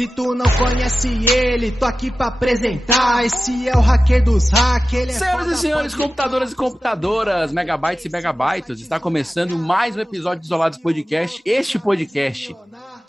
Se tu não conhece ele, tô aqui pra apresentar. Esse é o hacker dos hackers. É Senhoras e senhores, pode computadoras e computadoras, megabytes e megabytes, está começando mais um episódio de Isolados Podcast. Este podcast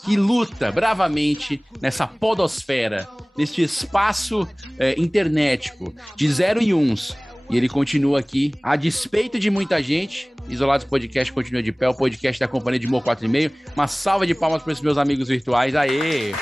que luta bravamente nessa podosfera, neste espaço é, internetico de zero e uns. E ele continua aqui, a despeito de muita gente. Isolados Podcast continua de pé, o podcast da companhia de Mo 4,5. Uma salva de palmas para os meus amigos virtuais. Aê!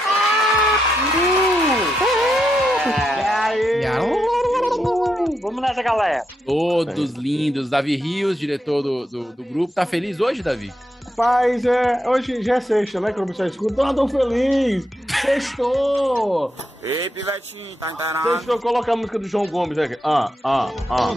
Vamos nessa, galera. Todos lindos. Davi Rios, diretor do, do, do grupo. Tá feliz hoje, Davi? Rapaz, é, hoje já é sexta, né? Quando pessoal escuta, então eu tô feliz. Sextou! Ei, pivetinho, tá encarado? Sextou, coloca a música do João Gomes aqui. Ah, ah, ah.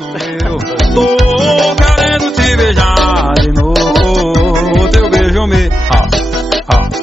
Tô querendo te beijar de novo. Teu beijo me. Ah, ah.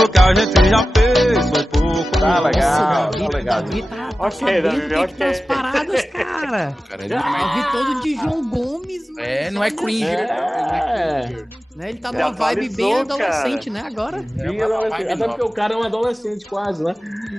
Tudo que a gente já fez foi pouco. Tá Nossa, legal, Davi, tá legal. Davi tá, tá Ok, sabendo Davi, que, ok. que tá as paradas, cara. Cara, ele é, Davi todo de João Gomes. mano. é, não é cringe, É. né? Né? Ele tá Ele numa vibe bem adolescente, né? Agora. Bem adolescente. Até porque o cara é um adolescente quase, né?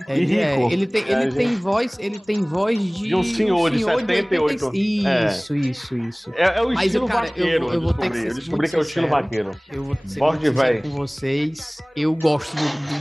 E Ele, é, ele tem, É, ele gente. tem voz, ele tem voz de, De um senhor de 78. 80 Isso, isso, isso. É, é o Mas, estilo cara, eu vaqueiro, vou- eu vou ter que descobri. ser Eu descobri que é o estilo vaqueiro. Eu vou ser muito sincero véi. com vocês. Eu gosto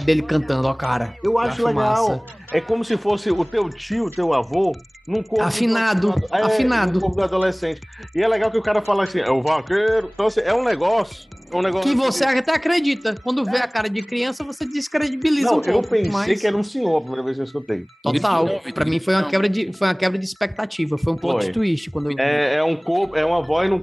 dele cantando, ó, cara. Eu acho legal. massa. É como se fosse o teu tio, o teu avô, num corpo. Afinado, do- é, afinado. No corpo do adolescente. E é legal que o cara fala assim, é o vaqueiro. Então, assim, é um negócio. É um negócio Que você até acredita. Quando vê a cara de criança, você descredibiliza Não, um pouco. eu pensei mas... que era um senhor a primeira vez que eu escutei. Total. Pra mim foi uma quebra de, foi uma quebra de expectativa. Foi um plot Foi. twist quando eu vi. É, é um corpo, é uma voz num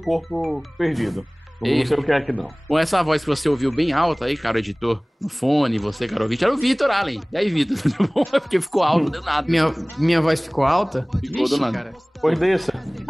corpo perdido. Não Ei. sei o que é que não. Com essa voz que você ouviu bem alta aí, cara, editor, no fone, você, cara, ouvinte, era o Vitor Allen. E aí, Vitor, tudo bom? É Porque ficou alto, não deu nada. Minha, minha voz ficou alta? Ficou do nada. cara. Pois dessa. Vixe,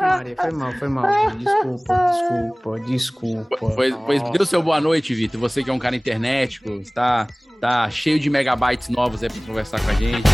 Maria, foi mal, foi mal. Desculpa, desculpa, desculpa. Pois, pois dê o seu boa noite, Vitor. Você que é um cara internético, está tá cheio de megabytes novos aí pra conversar com a gente.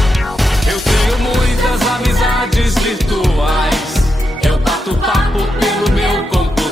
Eu tenho muitas amizades virtuais. Eu bato papo pelo meu computador.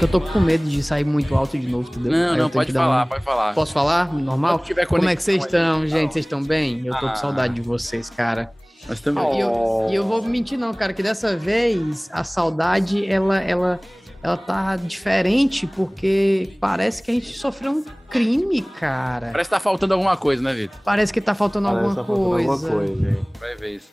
Que eu tô com medo de sair muito alto de novo, entendeu? Não, Aí não, pode falar, uma- pode falar. Posso falar? Normal? Como é que vocês estão, gente? Vocês estão bem? Eu tô Ah. com saudade de vocês, cara. Nós também. E eu, e eu vou mentir não, cara, que dessa vez a saudade, ela, ela, ela tá diferente porque parece que a gente sofreu um crime, cara. Parece que tá faltando alguma coisa, né, Vitor? Parece que tá faltando Parece alguma, tá faltando coisa. alguma coisa, hein? Vai ver isso.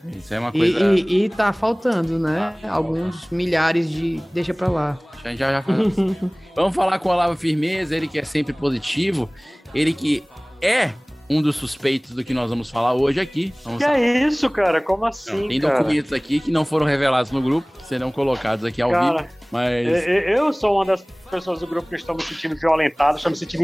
Isso é uma E, coisa. e, e tá faltando, né? Alguns milhares de. Deixa pra lá. A gente já, já fala. Vamos falar com o Olavo Firmeza, ele que é sempre positivo, ele que é um dos suspeitos do que nós vamos falar hoje aqui. Vamos Que é isso, cara? Como Não, assim, tem cara? documentos aqui que não foram revelados no grupo, serão colocados aqui ao Cara, vivo, mas eu, eu sou uma das pessoas do grupo que estão me sentindo violentado, estão me sentindo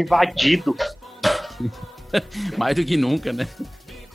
invadido. mais do que nunca, né?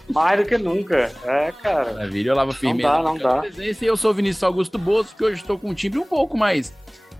Mais do que nunca. É, cara. Maravilha, Olavo Firmeza. dá, não dá. presença, E eu sou o Vinícius Augusto Bozo, que hoje estou com um timbre um pouco mais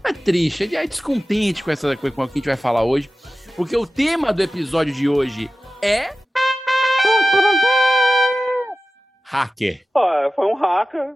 é triste, é descontente com essa com o que a gente vai falar hoje, porque o tema do episódio de hoje é hacker. Ah, foi um hacker.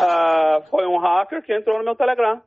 Ah, foi um hacker que entrou no meu Telegram.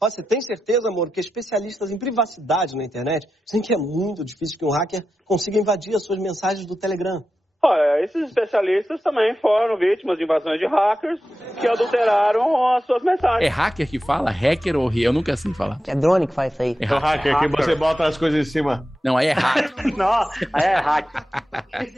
Você tem certeza, amor, que especialistas em privacidade na internet dizem que é muito difícil que um hacker consiga invadir as suas mensagens do Telegram? Olha, esses especialistas também foram vítimas de invasões de hackers que adulteraram as suas mensagens. É hacker que fala? Hacker ou eu nunca sei falar. É drone que faz isso aí. É O hacker. hacker, que você bota as coisas em cima. Não, aí é hacker. Não, é hack.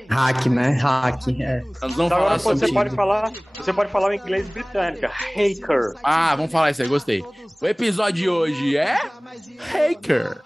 Hack, né? Hack. É. Nós vamos Agora você pode falar, você pode falar o inglês britânico. Hacker. Ah, vamos falar isso aí, gostei. O episódio de hoje é hacker.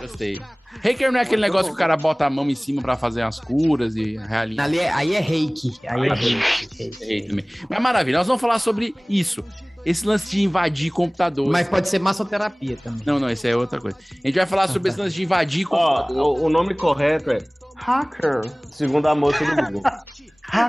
Gostei. Hacker não é aquele negócio que o cara bota a mão em cima pra fazer as curas e realizar. Ali é, aí é reiki. Aí é reiki. Mas maravilha, nós vamos falar sobre isso. Esse lance de invadir computadores. Mas pode ser massoterapia também. Não, não, isso é outra coisa. A gente vai falar sobre esse lance de invadir Ó, computador. o, o nome correto é Hacker. Segundo a moça do Google.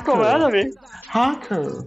Como é? Hacker.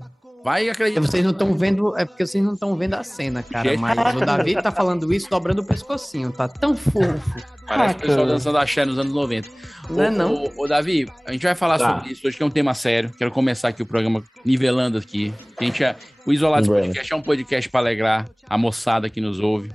Vai acreditar. Vocês não estão vendo, é porque vocês não estão vendo a cena, cara. Gente. Mas o Davi tá falando isso dobrando o pescocinho, tá tão fofo. Parece o pessoal dançando axé nos anos 90. Não é Ô, não? Ô, Davi, a gente vai falar Tá. sobre isso hoje, que é um tema sério. Quero começar aqui o programa nivelando aqui. A gente é, o Isolados. Podcast é um podcast para alegrar a moçada que nos ouve.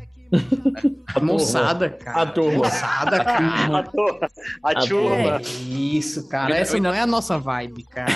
A moçada, cara. A turma. Moçada, cara. A, turma, a turma. É isso, cara. Eu- Essa eu não é a nossa vibe, cara.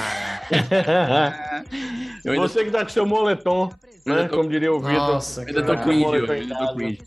Eu ainda, Você que tá com seu moletom, Eu né? tô- Como diria o Vitor. Nossa, ainda tô cringe ainda tô cringe.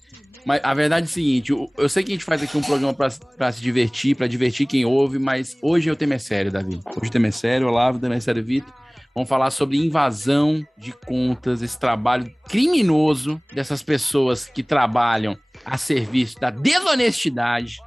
Mas a verdade é o seguinte, eu, eu sei que a gente faz aqui um programa pra pra se divertir, pra divertir quem ouve, mas hoje o tema é sério, Davi. Hoje o tema é sério, Olavo, o tema é sério, Vitor. Vamos falar sobre invasão de contas, esse trabalho criminoso dessas pessoas que trabalham a serviço da desonestidade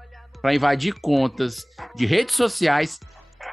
para invadir contas de redes sociais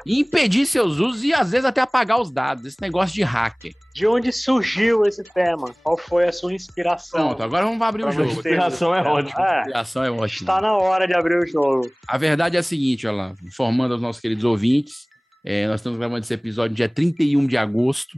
e impedir seus usos e às vezes até apagar os dados. Esse negócio de hacker. De onde surgiu esse tema? Qual foi a sua inspiração? Pronto, agora vamos abrir o Pra jogo. você. Inspiração é ótimo. É, A criação é ótima. está na hora de abrir o jogo. A verdade é a seguinte, olha lá, informando aos nossos queridos ouvintes, é, nós estamos gravando esse episódio dia 31 de agosto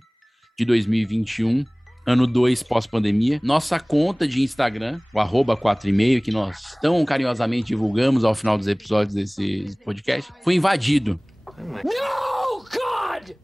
de 2021, ano 2 pós-pandemia. Nossa conta de Instagram, o arroba 4,5, que nós tão carinhosamente divulgamos ao final dos episódios desse podcast, foi invadido. No, God!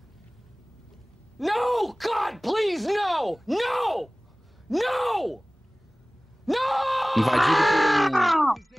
No, God, please, no! No! No! No! Invadido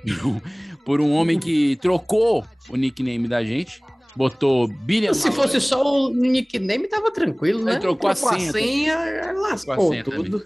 por um, por um homem que trocou o nickname da gente, botou Billion Se fosse só o nickname, tava tranquilo, né? Trocou a senha, a senha, Trocou a lascou senha tudo.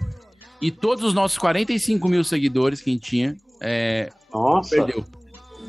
e todos os nossos 45 mil seguidores que a gente tinha, é, Nossa. perdeu.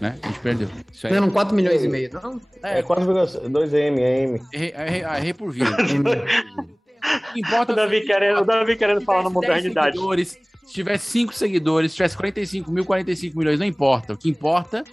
Né? A gente perdeu. Isso aí Eram 4 milhões e meio, não? É 4,2 M, M. errei, errei, errei por vida. O que importa O Davi querendo, o Davi querendo falar na Se tivesse 10 modernidade. seguidores, se tivesse 5 seguidores, se tivesse 45 mil, 45 milhões, não importa. O que importa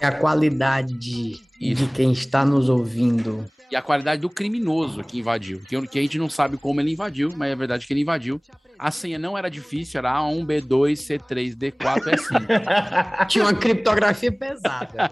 É a qualidade de, Isso. de quem está nos ouvindo. é a qualidade do criminoso que invadiu. Que, que a gente não sabe como ele invadiu, mas é verdade que ele invadiu. A senha não era difícil, era A1, B2, C3, D4, S5. Tinha uma criptografia pesada.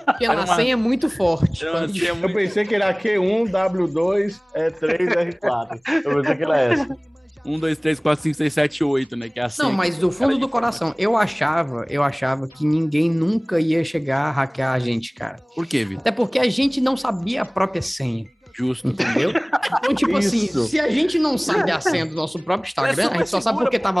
Porque Era a uma- senha é muito forte. Era Eu muito- pensei que era Q1, W2, E3, R4. Eu pensei que era essa. 1, 2, 3, 4, 5, 6, 7, 8, né? Que é a senha. Não, mas do fundo do coração, eu achava, eu achava que ninguém nunca ia chegar a hackear a gente, cara. Por quê, Vitor? Até porque a gente não sabia a própria senha, Justo. entendeu? Então, tipo assim, Isso. se a gente não sabe a senha do nosso próprio Instagram, a gente só sabe porque tava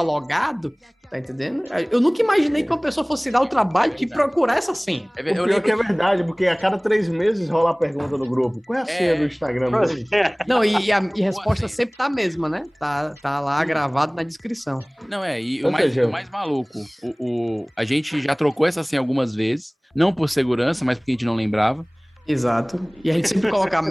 logado, tá entendendo? Eu nunca imaginei que uma pessoa fosse dar o trabalho de procurar essa senha. É O eu pior que é verdade, porque a cada três meses rola a pergunta no grupo. Qual é a senha É. do Instagram? É. Não, e, e a, e a resposta assim? sempre tá a mesma, né? Tá, tá lá gravado na descrição. Não, é, e o mais, o mais maluco, o, o- a gente já trocou essa senha algumas vezes, não por segurança, mas porque a gente não lembrava. Exato. E a gente sempre coloca a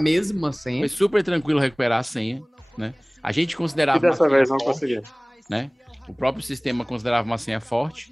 mesma senha. Foi super tranquilo recuperar a senha, né? A gente considerava E dessa uma senha vez não forte, consegui. né? O próprio sistema considerava uma senha forte,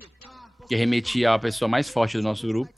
que remetia à pessoa mais forte do nosso grupo.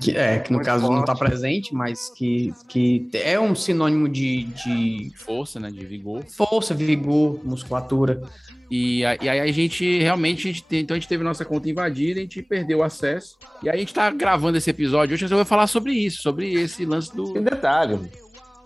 Que, é, que no caso não tá forte. presente, mas que, que é um sinônimo de, de força, né? De vigor. força, vigor, musculatura. E, a- e aí a gente realmente, a gente tem- então a gente teve nossa conta invadida, a gente perdeu o acesso. E aí a gente tá gravando esse episódio hoje, eu vou falar sobre isso, sobre esse lance do. E detalhe,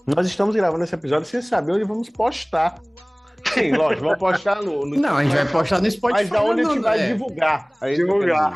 nós estamos gravando esse episódio sem saber onde vamos postar. Sim, lógico, vamos postar no. no- Não, a gente vai postar no Spotify. Mas da onde a não, gente vai é. divulgar. Aí Divulgar.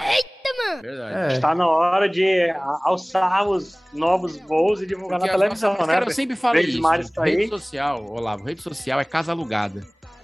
Verdade. É. Está na hora de a- alçar os novos voos e divulgar Porque na televisão, nossas- né? Cara, eu sempre Verde isso. Mares tá rede aí. social, Olavo, rede social é casa alugada.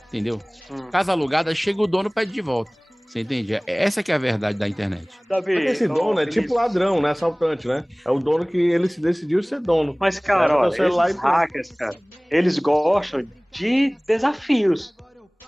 Entendeu? Hum. Casa alugada, chega o dono pede de volta. Você entende? É- Essa que é a verdade da internet. Davi, Porque esse dono é tipo ladrão, né? Assaltante, né? É o dono que ele se decidiu ser dono. Mas, cara, olha, esses hackers, cara, eles gostam de desafios.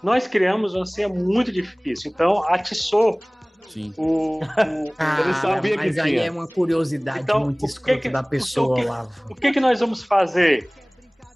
Nós criamos uma senha muito difícil, então atiçou Sim. o... o- Ah, Ele sabia que mas aí tinha. é uma curiosidade Então, muito que escrota que- da que- pessoa, o que- Olavo. o que, que nós vamos fazer?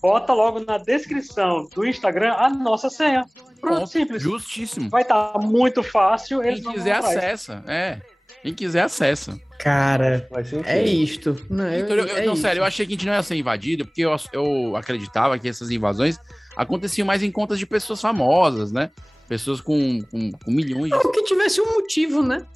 Bota logo na descrição do Instagram a nossa senha. Pronto, Ponto. simples. Justíssimo. Vai estar muito fácil. Quem quiser acessa. É. Quem quiser acessa. Cara, Vai ser é isto. Não, eu, Então, eu- eu- é não, isso. sério, eu achei que a gente não ia ser invadido, porque eu, eu acreditava que essas invasões aconteciam mais em contas de pessoas famosas, né? Pessoas com, com, com milhões de. Não, que tivesse um motivo, né?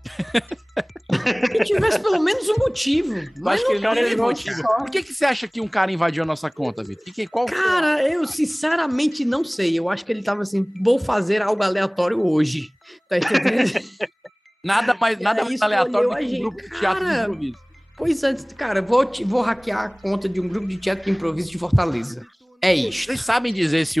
que tivesse pelo menos um motivo. Mas acho que não ele não cara, teve motivo. sabe. Por que, que você acha que um cara invadiu a nossa conta, Vitor? Que, que, qual Cara, eu sinceramente não sei. Eu acho que ele tava assim, vou fazer algo aleatório hoje. Tá entendendo? Nada mais, nada mais aleatório do que um grupo de teatro de Cara, improviso. pois é, cara, vou, te- vou hackear a conta de um grupo de teatro de improviso de Fortaleza. É isto. Vocês sabem dizer se,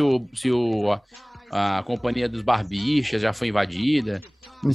o, se o, a, a companhia dos barbichas já foi invadida?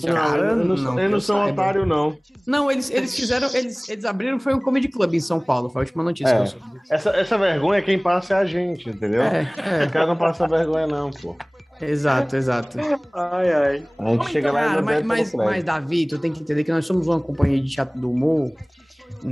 Cara, eu não, não, eles não são saiba. otários, não. Não, eles, eles fizeram, eles, eles abriram, foi um comedy club em São Paulo, foi a última notícia É. que eu soube. Essa, essa vergonha, quem passa é a gente, entendeu? É, O cara não passa vergonha, não, pô. é, exato, exato. Ai, ai. A gente chega lá e Cara, não mas, mas, mas, Davi, tu tem que entender que nós somos uma companhia de teatro do humor,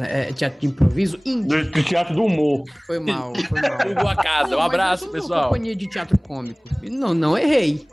é, teatro de improviso, indie. Do teatro do humor. Foi mal, foi mal. Hugo casa. Um Não, mas abraço, Uma pessoal. companhia de teatro cômico. Não, não errei.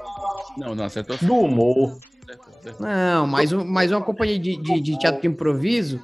Não, não, acertou. Do humor. Não, mais, um, mais uma companhia de, de, de teatro de improviso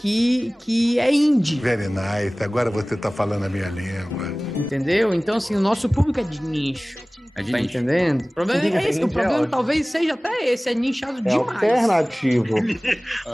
que, que é indie, Very nice. Agora você tá falando a minha língua. entendeu? Então, assim, o nosso público é de nicho. É de Tá nicho. entendendo? O problema é esse. O é problema ótimo. talvez seja até esse, é nichado É demais. alternativo.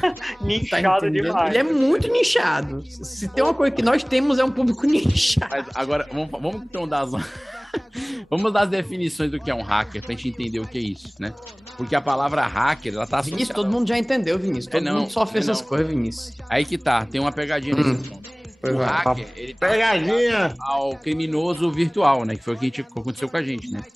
Tá Nichado entendendo? demais. Ele é muito nichado. Se tem uma coisa que nós temos é um público nichado. Mas agora, vamos, vamos então dar as... vamos dar as definições do que é um hacker, pra gente entender o que é isso, né? Porque a palavra hacker, ela tá Vinícius, associada... todo mundo já entendeu, Vinícius. Todo É, não, mundo sofre é, essas coisas, Vinícius. Aí que tá, tem uma pegadinha nesse ponto. Pois O vai. hacker, ele tá Pegadinha! ao criminoso virtual, né? Que foi o que, gente- aconteceu com a gente, né?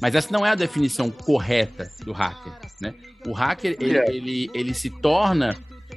Mas essa não é a definição correta do hacker, né? O hacker, ele, É. ele, ele se torna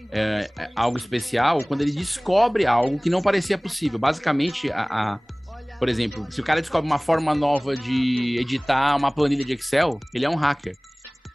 é, é, algo especial quando ele descobre algo que não parecia possível. Basicamente, a, a- por exemplo, se o cara descobre uma forma nova de editar uma planilha de Excel, ele é um hacker.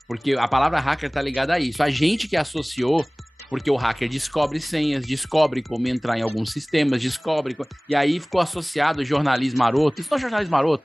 Porque a palavra hacker tá ligada a isso. A gente que associou, porque o hacker descobre senhas, descobre como entrar em alguns sistemas, descobre. co- E aí ficou associado jornalismo maroto. Isso não é jornalismo maroto?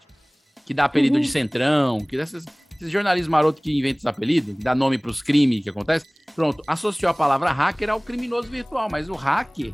Que dá apelido de centrão, que dá esses, jornalismo maroto que inventa os apelidos, que dá nome pros crimes que acontecem. Pronto, associou a palavra hacker ao criminoso virtual, mas o hacker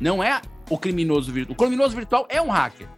não é o criminoso virtual. O criminoso virtual é um hacker.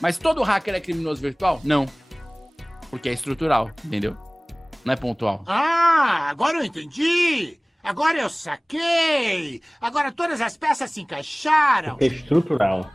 Mas todo hacker é criminoso virtual? Não. Porque é estrutural, entendeu? Não é pontual. Ah, agora eu entendi! Agora eu saquei! Agora todas as peças se encaixaram! Estrutural.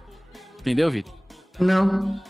Entendeu, Vitor? Não.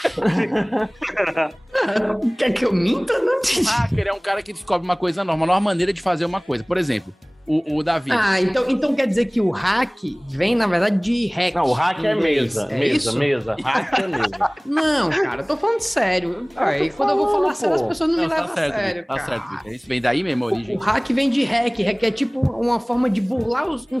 Quer que eu minta? Não entendi. Hacker é um cara que descobre uma coisa nova, uma nova maneira de fazer uma coisa. Por exemplo, o, o Davi. Ah, então, então quer dizer que o hack vem, na verdade, de hack. Não, o hack é mesa. É mesa, isso? mesa. Hack é mesa. Não, cara, eu tô falando sério. Aí quando eu vou falar falando, sério, as pô. pessoas não, Não, me tá levam a certo, sério. Vitor, tá cara. certo. Isso vem daí mesmo, a O, origem. o hack vem de hack. Hack é tipo uma forma de burlar um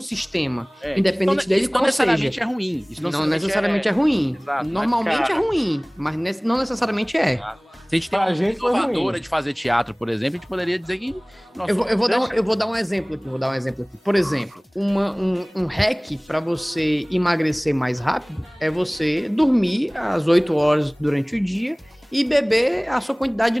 sistema. É, Independente isso não- dele, isso não qual necessariamente seja. é ruim. Isso Não, necessariamente é, ruim. Exato, Normalmente mas, cara- é ruim, mas não necessariamente é. Se a gente tem Pra uma gente inovadora de fazer teatro, por exemplo, a gente poderia dizer que. Nossa, Eu vou, eu, vou dar um, eu vou dar um exemplo aqui, vou dar um exemplo aqui. Por exemplo, uma- um, um hack para você emagrecer mais rápido é você dormir às 8 horas durante o dia e beber a sua quantidade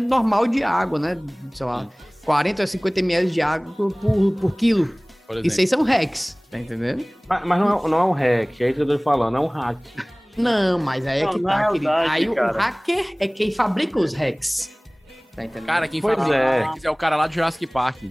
normal de água, né? Sei lá, 40 a 50 ml de água por, por quilo. por. Isso aí são hacks, tá entendendo? Mas, mas não, é, não é um hack, é isso que eu tô falando, é um hack. Não, mas aí é Não, que tá, querido. realidade, Aí o cara. hacker é quem fabrica os hacks. Tá entendendo? Cara, quem Pois faz é. é. o cara lá do Jurassic Park.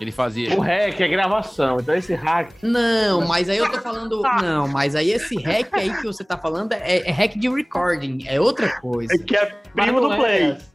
Ele fazia. O hack é gravação, então esse hack. Não, mas aí eu tô falando. Não, mas aí esse hack aí que você tá falando é, é hack de recording, é outra coisa. É que é primo Mas do é Play. essa.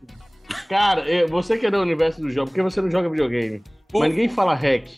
Cara, você que é do universo do jogo, por que você não joga videogame? Pô. Mas ninguém fala hack.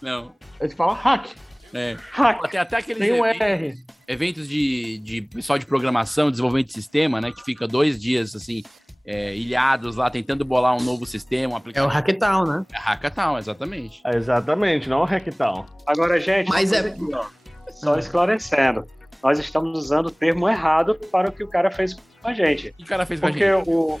Não. A gente fala hack. É. Hack. Tem até aqueles Tem um eventos, R. eventos de, de pessoal de programação, desenvolvimento de sistema, né? Que fica dois dias assim. é, ilhados lá, tentando bolar um novo sistema, um É o aplicativo. hackathon, né? É Hackathon, exatamente. Exatamente, não o hacktown. Agora, gente, Mas é- aqui, ó. só esclarecendo. Nós estamos usando o termo errado para o que o cara fez com a gente. O que o cara fez com a Porque gente? o,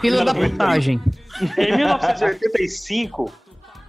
Fila da putagem. em 1985,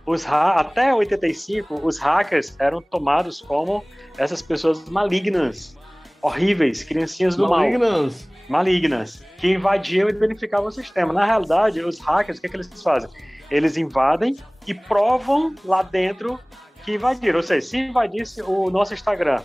os até 85, os hackers eram tomados como essas pessoas malignas, horríveis, criancinhas do mal. Malignans. malignas que invadiam e danificavam o sistema. Na realidade, os hackers, o que, é que eles fazem? Eles invadem e provam lá dentro que invadiram. Ou seja, se invadisse o nosso Instagram,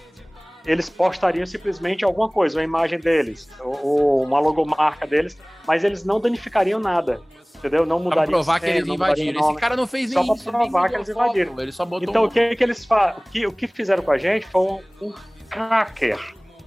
eles postariam simplesmente alguma coisa, uma imagem deles, ou, ou uma logomarca deles, mas eles não danificariam nada. Entendeu? Não Pra mudaria provar o que eles invadiram. Esse nome. cara não fez Só nem pra isso. nem provar que eles foto, invadiram. Ele só botou Então, um- o que, que eles fa... o que, o que fizeram com a gente foi um, um cracker.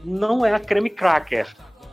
Não é a creme cracker.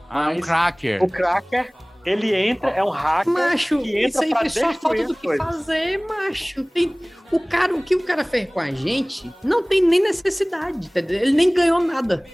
Ah, um cracker. O cracker, ele entra, é um hacker Macho, que isso entra aí pra foi só falta do que coisas. fazer, macho. Tem, o, cara, o que o cara fez com a gente não tem nem necessidade, entendeu? Ele nem ganhou nada.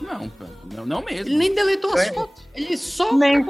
Não, não, não mesmo. Ele nem deletou as É. fotos. Ele só Nem-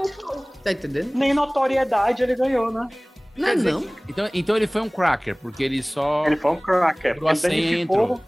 Tá entendendo? Nem notoriedade ele ganhou, né? Não, é não. que- então, então ele foi um cracker, porque ele só. Ele foi um cracker. Ele danificou.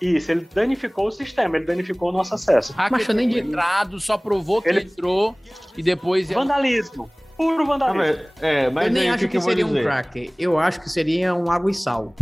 Isso, ele danificou o sistema, ele danificou o nosso acesso. Hacker nem digo. entrado, só provou que Ele- entrou e depois. Vandalismo. Puro Ah, vandalismo. mas- É, mas eu nem acho que, vou seria um cracker. Eu acho que seria um água e sal.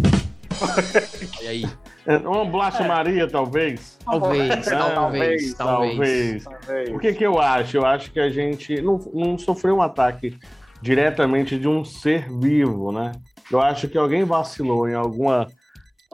E aí? É, Uma bolacha Maria, talvez. Talvez, talvez, talvez. talvez. O que, que eu acho? Eu acho que a gente não, não sofreu um ataque diretamente de um ser vivo, né? Eu acho que alguém vacilou em alguma.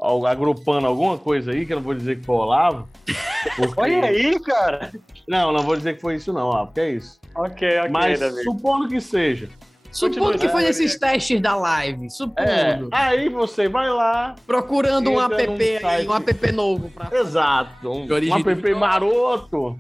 al- agrupando alguma coisa aí, que eu não vou dizer que foi o Olavo. porque- Olha aí, cara. Não, não vou dizer que foi isso, não, ó, porque é isso. Ok, ok, Mas Davi. supondo que seja. Supondo que foi nesses testes da live. É, Supondo. aí você vai lá. Procurando um app aí, um app novo pra. Exato. Um, um app maroto.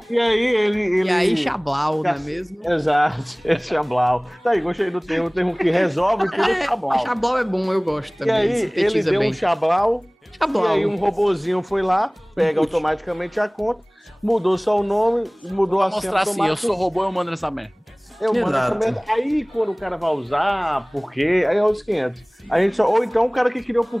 E aí ele. ele... E aí, Chablau, não é mesmo? Exato, é Chablau. Tá aí, gostei do termo, o termo que resolve tudo é Chablau. Chablau é bom, eu gosto E também. aí ele deu bem. um Chablau, Chablau. e aí um robozinho foi lá, pega automaticamente a conta, mudou só o nome, mudou a senha mostrar assim, eu sou robô, eu mando essa merda. Eu mando essa Exato. merda. Aí quando o cara vai usar, por quê? Aí é os 500. A gente só, ou então o cara que criou por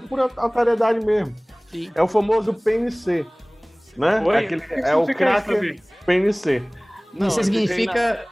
pura aleatoriedade mesmo. Sim. É o famoso PNC. Né? Oi? Aquele- que é o cracker Davi? PNC. Não, Isso significa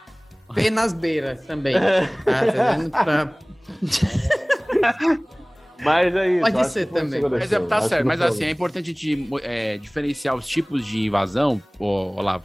pé nas beiras também. É. Tá? Pra- Mas é isso. Pode ser também. Mas é, tá Acho certo, mas assim, é importante a gente é, diferenciar os tipos de invasão, Olavo,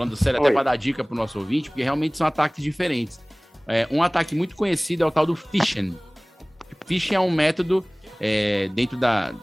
falando sério, até para dar dica pro nosso ouvinte, porque realmente são ataques diferentes. É, um ataque muito conhecido é o tal do phishing. Phishing é um método é, dentro da,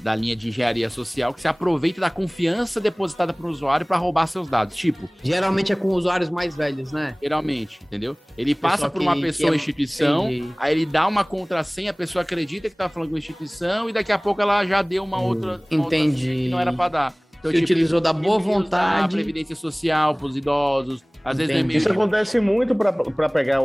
da linha de engenharia social que se aproveita da confiança depositada para o usuário para roubar seus dados. Tipo, Geralmente é com usuários mais velhos, né? geralmente, entendeu? Ele passa por uma que- pessoa que é- instituição, Entendi. aí ele dá uma contrassenha, a pessoa acredita que tá falando com a instituição e daqui a pouco ela já deu uma outra. uma outra Entendi. que não era para dar. Então, Se utilizou da boa usa A vontade. previdência social para os idosos, às vezes Entendi. e-mail. Isso acontece muito pra, pra pegar o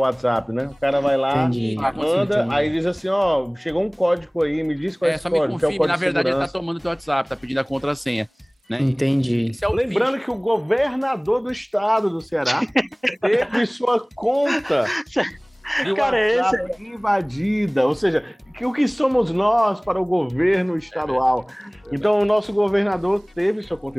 WhatsApp, né? O cara vai lá, Entendi. manda, Entendi. aí diz assim, ó, chegou um código aí, me diz qual é É, esse só me código, que é o confirme, código na de verdade ele tá tomando teu WhatsApp, tá pedindo a contrassenha. Né? Entendi. É Lembrando que o governador do estado do Ceará teve sua conta de Cara, WhatsApp invadida, ou seja, que o que somos nós para o governo estadual? Então o nosso governador teve sua conta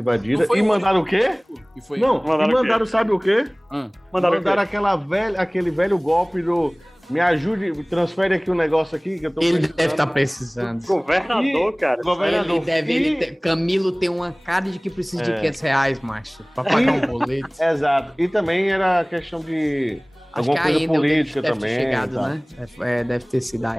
invadida e mandaram o quê? E foi Não, Mandaram e o quê? mandaram sabe o quê? Ah, Mandaram Mandaram, o quê? aquela velha, aquele velho golpe do me ajude, transfere aqui o um negócio aqui que eu tô Ele precisando. deve estar precisando. Governador, cara. Governador. Ele deve, E- ele te- Camilo tem uma cara de que precisa de É. 500 reais, macho, pra pagar um boleto. Exato. E também era questão de alguma coisa ainda política deve ter também. chegado, tá? né? É, deve ter sido aí.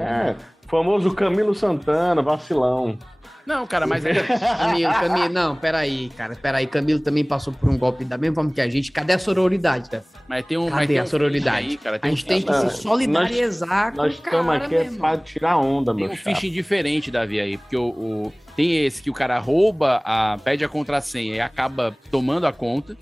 É, famoso Camilo Santana, vacilão. Não, cara, mas é. Camilo, Camilo, não, peraí, cara, peraí. Camilo também passou por um golpe da mesma forma que a gente. Cadê a sororidade, tá? Mas tem um. mas Cadê tem a um sororidade? Aí, cara, a tem gente um tem que se solidarizar Nós com o estamos cara, aqui é pra tirar onda, Tem meu um chapa. phishing diferente, Davi, aí, porque o, o- tem esse que o cara rouba, a, pede a contrassenha e acaba tomando a conta,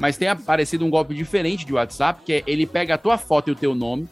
mas tem aparecido um golpe diferente de WhatsApp, que é ele pega a tua foto e o teu nome,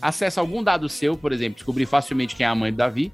acessa algum dado seu, por exemplo, descobrir facilmente quem é a mãe do Davi,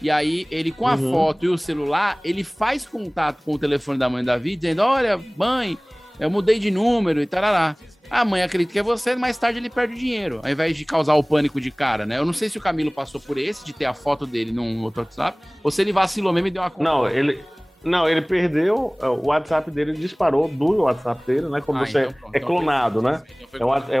e aí ele com a Uhum. foto e o celular, ele faz contato com o telefone da mãe do Davi, dizendo, olha, mãe, eu mudei de número e tarará. A mãe acredita que é você, mais tarde ele perde o dinheiro, ao invés de causar o pânico de cara, né? Eu não sei se o Camilo passou por esse, de ter a foto dele num outro WhatsApp, ou se ele vacilou mesmo e deu uma conta. Não, ele. Não, ele perdeu, é, o WhatsApp dele disparou do WhatsApp dele, né? Como Ah, você então pronto, é então clonado, né? Então foi É uma, é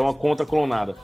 uma conta clonada.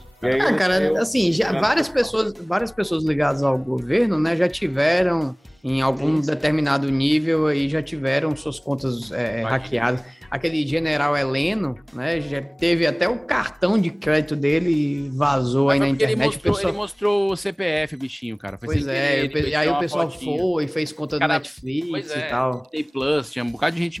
E aí Ah, cara, eu- assim, já, várias pessoas, várias pessoas ligadas ao governo, né, já tiveram em algum determinado nível aí já tiveram suas contas é, hackeadas. Aquele general Heleno, né, já teve até o cartão de crédito dele vazou Mas aí foi na ele internet. o mostrou, pessoal- ele mostrou o CPF, bichinho, cara. Foi Pois é, querer, o pe- ele e aí o pessoal fotinha. foi, fez conta Cara, do Netflix e é, tal. Disney Plus, tinha um bocado de gente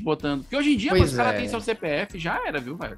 botando. Porque hoje em dia, Pois os caras é. têm seu CPF, já era, viu, velho?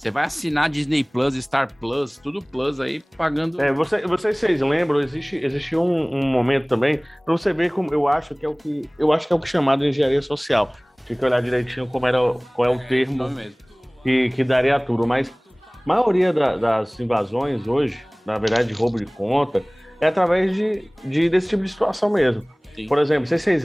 Você vai assinar Disney Plus, Star Plus, tudo Plus aí, pagando. É, você, vocês, vocês lembram, existe, existe um, um momento também, pra você ver como eu acho que é o que. Eu acho que é o que é chamado de engenharia social. Tem que olhar direitinho como era, qual é o termo mesmo. que, que daria tudo. Mas a maioria da- das invasões hoje, na verdade, de roubo de conta, é através de, de- desse tipo de situação mesmo. Sim. Por exemplo, se vocês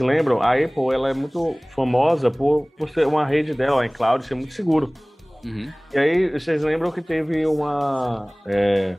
lembram, a Apple ela é muito famosa por, por ser uma rede dela, a iCloud, ser muito seguro. Uhum. E aí, vocês lembram que teve uma, é,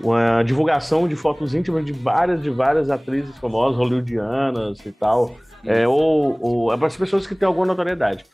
uma divulgação de fotos íntimas de várias, de várias atrizes famosas, hollywoodianas e tal, é, ou, ou é para as pessoas que têm alguma notoriedade.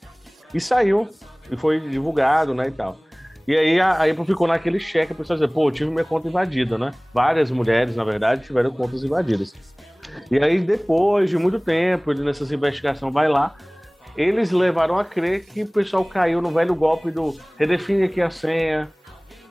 E saiu, e foi divulgado, né, e tal. E aí a, a Apple ficou naquele cheque, a pessoa dizer, pô, eu tive minha conta invadida, né? Várias mulheres, na verdade, tiveram contas invadidas. E aí, depois de muito tempo, ele nessas investigações vai lá, eles levaram a crer que o pessoal caiu no velho golpe do redefine aqui a senha,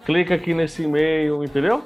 clica aqui nesse e-mail, entendeu?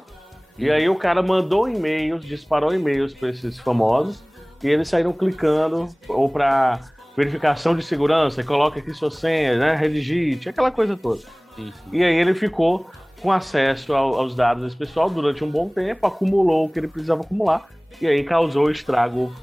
E aí o cara mandou e-mails, disparou e-mails para esses famosos, e eles saíram clicando, ou para verificação de segurança, coloca aqui sua senha, né? Redigite, aquela coisa toda. Sim, sim. E aí ele ficou com acesso ao- aos dados desse pessoal durante um bom tempo, acumulou o que ele precisava acumular, e aí causou estrago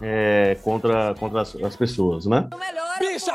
é, contra, contra as, as pessoas, né? Bicha,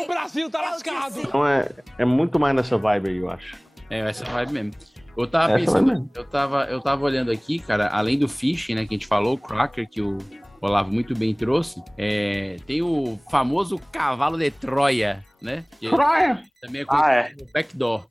o Brasil tá lascado. Então é, é muito mais nessa vibe aí, eu acho. É, essa vibe mesmo. Eu tava Essa pensando, eu tava, eu tava olhando aqui, cara, além do phishing, né, que a gente falou, o cracker, que o Olavo muito bem trouxe, é, tem o famoso cavalo de Troia, né? que Troia! também é conhecido Ah, é. como backdoor.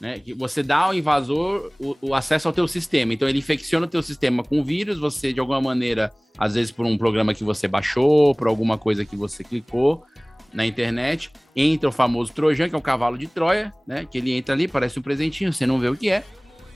Né, que você dá ao invasor o, o acesso ao teu sistema. Então ele infecciona o teu sistema com vírus, você de alguma maneira, às vezes por um programa que você baixou, por alguma coisa que você clicou na internet, entra o famoso Trojan, que é o cavalo de Troia, né? Que ele entra ali, parece um presentinho, você não vê o que é.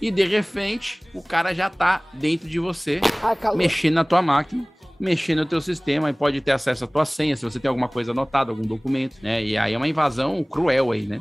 E de repente, o cara já tá dentro de você, mexendo na tua máquina, mexendo no teu sistema e pode ter acesso à tua senha, se você tem alguma coisa anotada, algum documento, né? E aí é uma invasão cruel aí, né?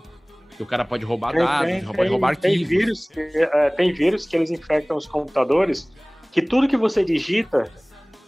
Que o cara pode roubar Tem- dados, tem- pode roubar tem arquivos. vírus, que, é, tem vírus que eles infectam os computadores, que tudo que você digita,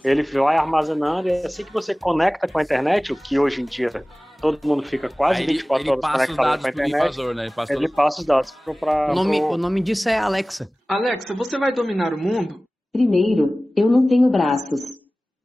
ele vai armazenando, e assim que você conecta com a internet, o que hoje em dia todo mundo fica quase Aí ele, 24 ele horas passa os conectado com a pro internet, invasor, né? Ele passa ele passa os dados para O nome, o nome disso é Alexa. Alexa, você vai dominar o mundo? Primeiro, eu não tenho braços.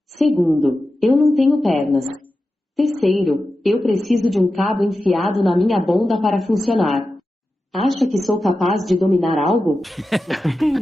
Segundo, eu não tenho pernas. Terceiro, eu preciso de um cabo enfiado na minha bunda para funcionar. Acha que sou capaz de dominar algo?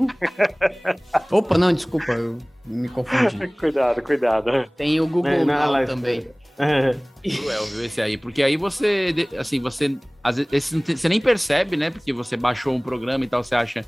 Opa, não, desculpa, eu me confundi. cuidado, cuidado. Tem o Google É, Now também. É. Cruel, viu, esse aí. Porque aí você, assim, você, às vezes, você nem percebe, né? Porque você baixou um programa e tal, você acha...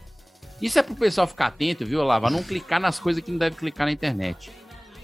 Isso é pro pessoal ficar atento, viu, Olavo? A não clicar nas coisas que não deve clicar na internet.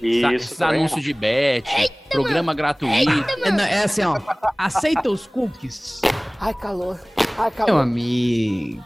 Isso, Esses também. anúncios de bet, programa gratuito. É, não, é assim, ó. Aceita os cookies. Ai, calor. Ai, Meu calor. amigo.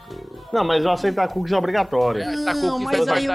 Não, mas eu aceitar cookies é obrigatório. Não, cookie mas faz aí,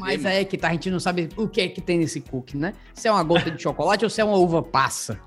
mas mano. aí é que tá, a gente não sabe o que é que tem nesse cookie, né? Se é uma gota de chocolate ou se é uma uva passa.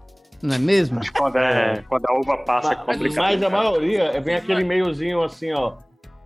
Não é mesmo? Quando, é, quando a uva passa, é Mas, complicado. mas a maioria é, vem aquele e-mailzinho assim, ó.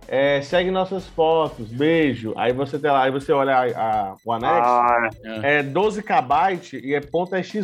É, segue nossas fotos, beijo. Aí você tem lá, aí você olha a- a- o anexo, Ah, é 12 KB e é ponto .exe,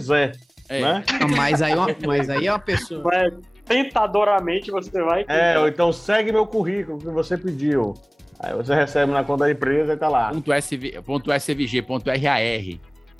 É. né? Mas, aí, é uma- mas aí é uma pessoa. mas tentadoramente você vai. É, ou então segue meu currículo que você pediu. Aí você recebe na conta da empresa e tá lá. Ponto, SV, ponto SVG, ponto RAR.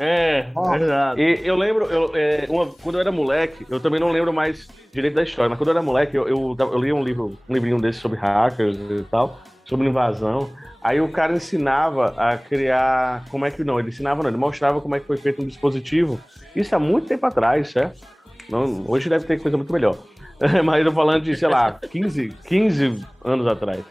É, verdade. E eu lembro, eu, é, uma- quando eu era moleque, eu também não lembro mais direito da história, mas quando eu era moleque, eu, eu, eu li um livro, um livrinho desse sobre hackers e tal, sobre invasão. Aí o cara ensinava a criar. Como é que. Não, ele ensinava, não, ele mostrava como é que foi feito um dispositivo. Isso há muito tempo atrás, certo? Não, hoje deve ter coisa muito melhor. Mas eu tô falando de, sei lá, 15, 15 anos atrás.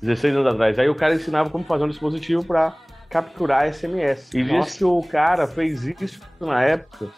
16 anos atrás. Aí o cara ensinava como fazer um dispositivo para capturar SMS. E Nossa. diz que o cara fez isso na época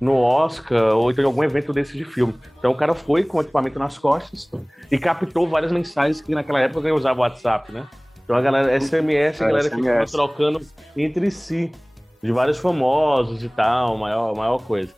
no Oscar ou então em algum evento desse de filme. Então o cara foi com o equipamento nas costas e captou várias mensagens que naquela época nem usava o WhatsApp, né? Então a galera, SMS, a galera ficava trocando entre si, de vários famosos e tal, maior, maior coisa.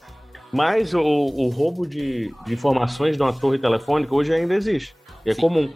Mas o, o roubo de, de informações de uma torre telefônica hoje ainda existe. E é Sim. comum.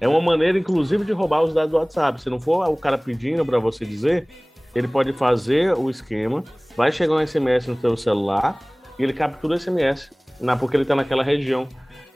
É uma maneira, inclusive, de roubar os dados do WhatsApp. Se não for o cara pedindo para você dizer, ele pode fazer o esquema, vai chegar um SMS no seu celular e ele captura o SMS, na, porque ele está naquela região.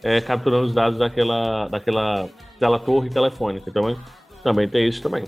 é, capturando os dados daquela, daquela, daquela torre telefônica. Então, também tem isso também.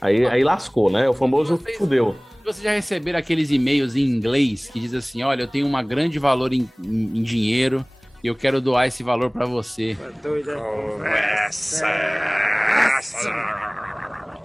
Aí, aí lascou, né? O famoso fudeu. Vocês já receberam aqueles e-mails em inglês que diz assim: olha, eu tenho um grande valor em, em- em dinheiro e eu quero doar esse valor pra você.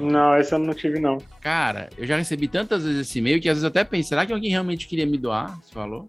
Não, esse eu não tive, não. Cara, eu já recebi tantas vezes esse e-mail que às vezes até pensei, será que alguém realmente queria me doar esse valor?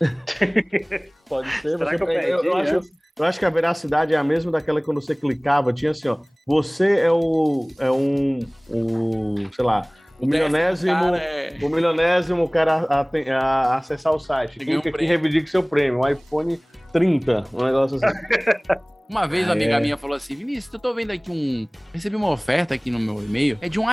Pode ser. Será você que eu pega- eu, perdi eu acho, essa? eu acho que a veracidade é a mesma daquela que quando você clicava, tinha assim, ó. Você é o. É um. O, sei lá. O milionésimo, cara é- o milionésimo cara a, a- a acessar o site. ganhou um aqui e reivindique seu prêmio. Um iPhone 30, um negócio assim. Uma vez uma Ah, amiga é. minha falou assim: Vinícius, eu tô vendo aqui um. Recebi uma oferta aqui no meu e-mail. É de um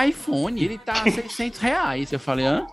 iPhone. Ele tá a 600 reais. Eu falei: hã?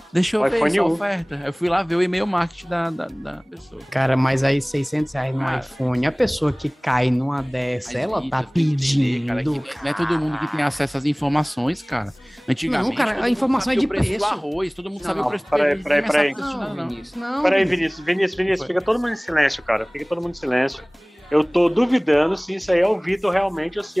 Deixa eu ver iPhone essa um. oferta. Eu fui lá ver o e-mail marketing da, da, da pessoa. Cara, mas aí 600 reais no Cara. iPhone, a pessoa que cai numa dessa, ela tá pedindo. Cara, que não é todo mundo que tem acesso às informações, cara. Antigamente. Não, cara, a informação é de o preço do preço. arroz, todo mundo Não, sabia o não, preço do peraí, feijão, peraí, peraí. sabe o preço nada, não. Não, Peraí, Vinícius, Vinícius, Vinícius, fica todo mundo em silêncio, cara. Fica todo mundo em silêncio. Eu tô duvidando se isso aí é o Vitor realmente ou se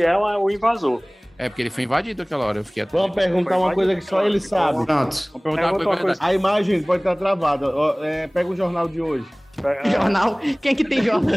é o invasor. É, porque ele foi invadido aquela hora. Eu fiquei até. Vamos perguntar uma coisa que só ele sabe. Pronto. Vamos perguntar uma coisa. A imagem pode estar travada. É, pega o jornal de hoje. Jornal? Quem é que tem jornal?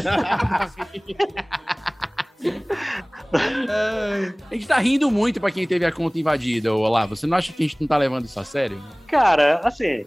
A gente tá rindo muito pra quem teve a conta invadida, Olá. Você não acha que a gente não tá levando isso a sério? Cara, assim.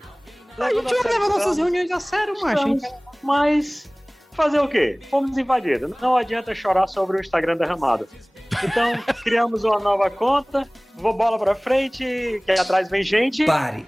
A gente vai levar nossas reuniões a sério, macho. Mas fazer o quê? Fomos invadidos. Não adianta chorar sobre o Instagram derramado. Então, criamos uma nova conta, vou bola pra frente, que atrás vem gente. Pare.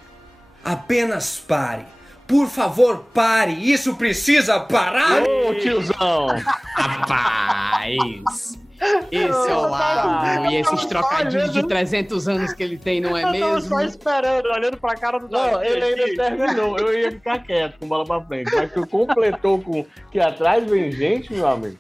Apenas pare. Por favor, pare. Isso precisa parar. Ô, tiozão! Rapaz! Esse Olavo e esses trocadilhos de 300 anos que ele tem, não é Eu tava mesmo? só esperando, olhando pra cara do Não, ele ainda terminou. Eu ia ficar quieto com bola pra frente. Mas que completou com que atrás vem gente, meu amigo.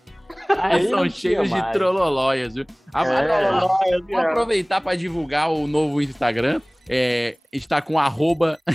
Aí são cheios de trololóias, viu? Ah, É. trololóias, Vou aproveitar para divulgar o novo Instagram. É, a gente tá com arroba.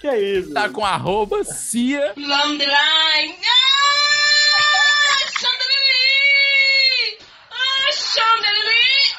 que é isso? Tá com arroba Cia. Lamdeline! Ah, Ah, Chandelier!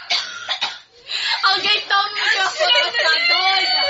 Alguém toma o microfone, tá doida?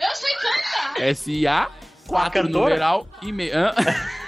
Eu sei cantar. S-A, 4 cantora? numeral e meio. Hã?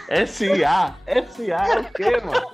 S.A. S.A. é o quê, mano?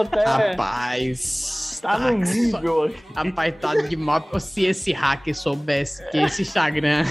Até Rapaz. tá no nível aqui. Rapaz, tá de mal. Se esse hacker soubesse que esse Instagram.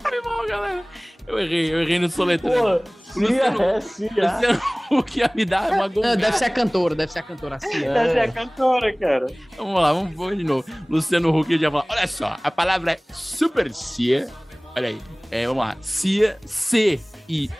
Foi mal, galera. Eu errei, eu errei no soletrando. Pô, Cia, é Cia. Luciano Huck ia me dar uma Não, gongada. deve ser a cantora, deve ser a cantora assim. Deve ser a cantora, cara. Vamos lá, vamos, vamos de novo. Luciano Huck já falou: olha só, a palavra é super cia. Olha aí. É, vamos lá. Cia, C-I-A,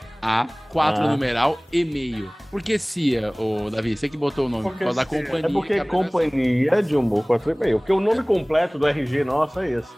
4 Ah. numeral e meio. Por que cia, ô Davi? Você que botou o nome. Por Porque causa da companhia. É porque que a pessoa- companhia de humor 4 e meio. Porque o nome completo do RG nosso é esse.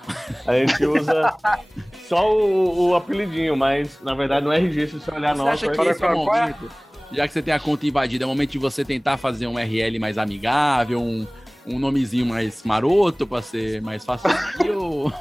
A gente usa só o, o apelidinho, mas na verdade no RG, se você olhar Você nosso, acha que é esse é o momento, já que você tem a conta invadida, é o momento de você tentar fazer um URL mais amigável, um, um nomezinho mais maroto pra ser mais fácil?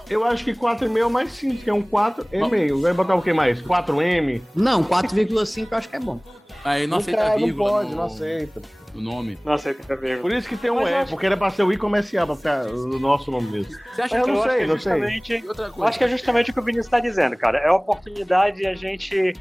Eu acho que 4,5 é o mais simples, que é um 4,5. Vai botar o que mais? 4M? Não, 4,5 eu acho que é bom. Aí não Não aceita não vírgula pode, no- não aceita. o nome. Não é mesmo. Por isso que tem um Mas eu E, acho- porque era pra ser o I comercial, pra ficar o nosso nome mesmo. Você acha Eu que não acho sei, é não sei. justamente- outra Eu coisa? acho que é justamente o que o Vinícius está dizendo, cara. É a oportunidade de a gente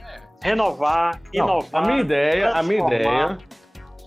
renovar, Não, inovar. a minha ideia, a minha ideia,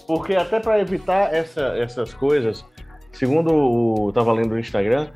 porque até para evitar essa, essas coisas, segundo o tava lendo no Instagram,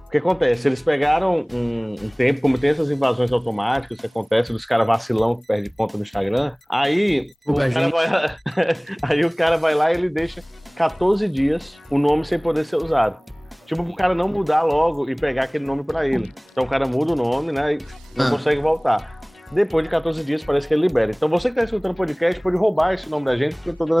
o que acontece? Eles pegaram um, um tempo, como tem essas invasões automáticas que acontece dos caras vacilão que perde conta no Instagram, aí o cara vai, aí o cara vai lá e ele deixa 14 dias o nome sem poder ser usado. Tipo, pro cara não mudar logo e pegar aquele nome pra ele. Então o cara muda o nome, né? E não Ah. consegue voltar. Depois de 14 dias, parece que ele libera. Então você que tá escutando o podcast pode roubar esse nome da gente, porque eu tô dando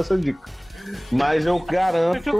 essa dica. Mas eu garanto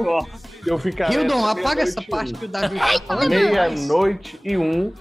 eu ficarei. Hildon, apaga essa parte um. que o Davi tá falando. Meia-noite e um,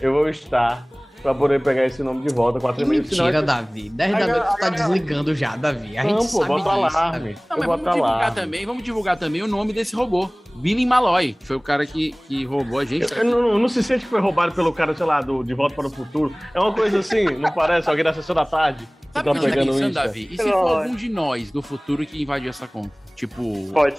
eu vou estar pra poder pegar esse nome de volta, 4 e meia. Mentira, Davi. 10 da noite tu tá desligando já, Davi. A gente Não, pô, sabe bota disso. alarme. Davi. Não, Eu mas vamos divulgar alarme. também, vamos divulgar também o nome desse robô. Billy Malloy, que foi o cara que, que roubou a gente. Eu não, não se sente que foi roubado pelo cara, sei lá, do De Volta para o Futuro. É uma coisa assim, não parece? Alguém da sessão da tarde. Sabe o tá que eu tô pegando pensando. Davi? E se for algum de nós do futuro que invadiu essa conta? Tipo. Pode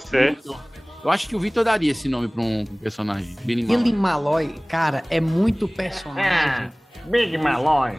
ser. Vitor. Eu acho que o Vitor daria esse nome pra um, pra um personagem. Billy Malloy. Billy Malloy, cara, é muito personagem. Big Malloy.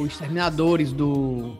Os Exterminadores do.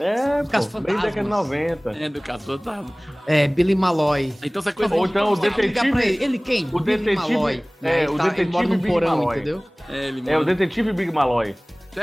É, Caça pô, bem década de 90. É, do caso fantasma. É, Billy Malloy. Então essa coisa Ou então o detetive. ele. Ele quem? O Billy detetive. Malloy. É, o tá- ele detetive mora Big porão, Malloy. entendeu? É, É, o detetive Big Malloy.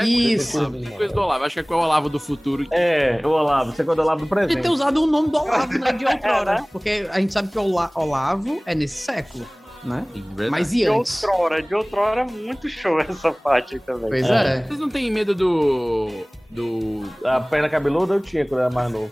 Isso. Tem coisa do Olavo. Acho que é o Olavo do futuro. É, o Olavo, você é o Olavo do Ele presente. ter usado o nome do Olavo, né, de É, outrora. Porque a gente sabe que o Ola- Olavo é nesse século, né? Mas e De antes? outrora, de outrora, muito show essa parte aí também. Pois é. Vocês não têm medo do. do. A perna cabeluda eu tinha quando era mais novo.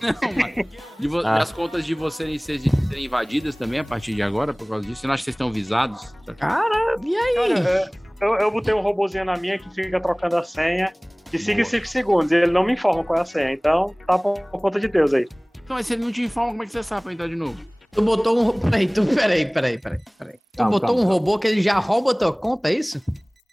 de vo- Ah. das contas de vocês serem, serem invadidas também a partir de agora por causa disso? Você não acha que vocês estão visados? Cara, e aí? Cara, é, eu, eu botei um robozinho na minha que fica trocando a senha de 5 em 5 segundos e ele não me informa qual é a senha. Então, tá por, por conta de Deus aí. Então, mas se ele não te informa, como é que você sabe pra entrar de novo? Tu botou um. Peraí, tu, peraí, peraí, peraí. peraí. Tu Calma, botou calma, um calma. robô que ele já rouba a tua conta, é isso?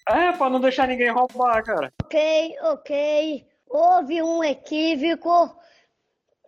É, pra não deixar ninguém roubar, cara. Ok, ok. Houve um equívoco.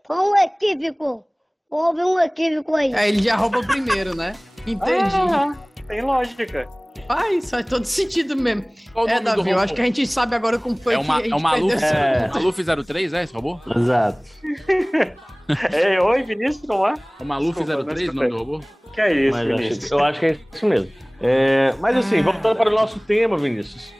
Qual um equívoco? Houve um equívoco aí. É, ele já rouba primeiro, né? Entendi. Ah, tem lógica. Faz, faz todo sentido mesmo. Qual É, Davi, eu acho que a gente sabe agora como foi É, que uma, a gente é o Maluf, É. Maluf 03, é esse robô? Exato. Ei, oi, Vinícius, não é? É o Maluf Desculpa, 03, o não nome do robô? Que é isso, Mas Vinícius? eu acho que é isso mesmo. É, mas assim, voltando para o nosso tema, Vinícius.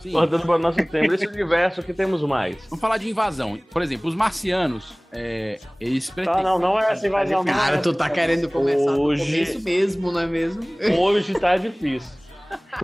Sim. Voltando para o nosso tema, esse universo que temos mais. Vamos falar de invasão. Por exemplo, os marcianos, é, eles Tá, pretendem... não, não é essa invasão. Cara, é tu tá querendo começar Hoje- começo mesmo, não é mesmo? Hoje tá difícil.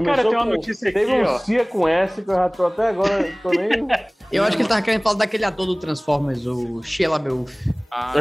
Cara, tem uma com- notícia aqui, Teve um ó. Cia com S que eu já tô até agora, tô nem. Eu acho que ele tava querendo falar daquele ator do Transformers, o Shia LaBeouf. Ah,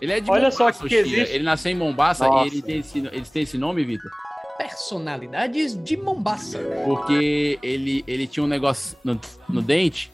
ele é- ele de Olha Mombasa, só o que Shia. existe- Ele nasceu em Mombasa Nossa. e ele tem esse, eles têm esse nome, Vitor? Personalidades de Mombasa. Porque ele, ele tinha um negócio no, no dente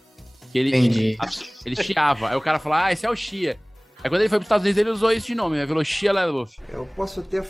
que ele, Entendi. ele chiava. Aí o cara falou, ah, esse é o Chia. Aí quando ele foi para os Estados Unidos, ele usou esse nome, né? Falou Chia LaBeouf. Eu posso até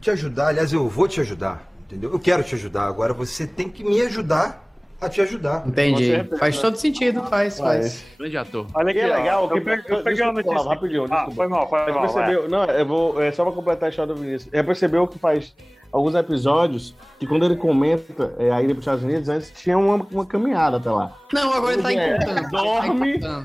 te ajudar, aliás, eu vou te ajudar, entendeu? Eu quero te ajudar, agora você tem que me ajudar a te ajudar. Entendi. Faz todo sentido, faz, faz. Grande ator. Olha Que é legal, Eu, peguei- eu peguei uma notícia. Rapidinho, ah, desculpa. foi mal, foi mal. percebeu, não, eu vou, é só pra completar a história do Vinícius. Já percebeu que faz alguns episódios que quando ele comenta é, a ida para os Estados Unidos, antes tinha uma, uma caminhada até lá. Não, agora ele tá É, encurtando. dorme. Tá.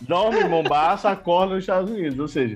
Dorme em Mombasa, acorda nos Estados Unidos. Ou seja,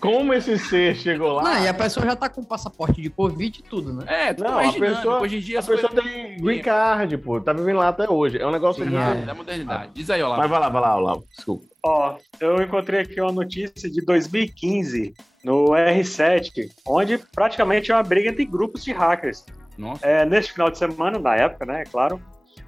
como esse ser chegou lá. Não, e a pessoa já tá com passaporte de Covid e tudo, né? É, tu Não, tá a pessoa, hoje em dia a pessoa tem green card, pô. Tá vivendo lá até hoje. É um negócio Sim, que... é, da modernidade. Diz aí, Olavo. Mas vai lá, vai lá, Olavo. Desculpa. Ó, eu encontrei aqui uma notícia de 2015 no R7, onde praticamente é uma briga entre grupos de hackers. Nossa. É, neste final de semana, na época, né, é claro,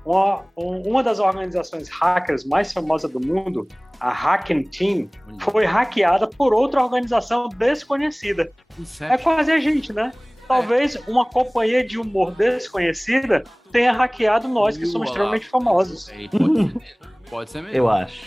uma, um- uma das organizações hackers mais famosas do mundo, a Hacking Team, foi hackeada por outra organização desconhecida. É quase a gente, né? Talvez uma companhia de humor desconhecida tenha hackeado nós que Uh, somos extremamente famosos. Pode, ser mesmo. pode ser mesmo. Eu acho.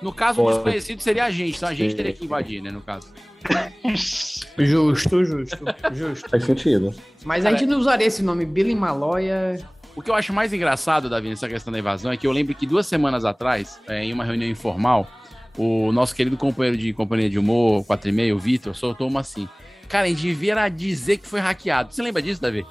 No caso, o desconhecido seria a gente, então a gente Sim. teria que invadir, né, no caso. Justo, justo, justo. Faz sentido. Mas a gente não usaria esse nome, Billy Maloya. O que eu acho mais engraçado, Davi, nessa questão da invasão é que eu lembro que duas semanas atrás, é, em uma reunião informal, o nosso querido companheiro de companhia de humor, 4 e meio, o Vitor, soltou uma assim. Cara, a gente devia dizer que foi hackeado. Você lembra disso, Davi?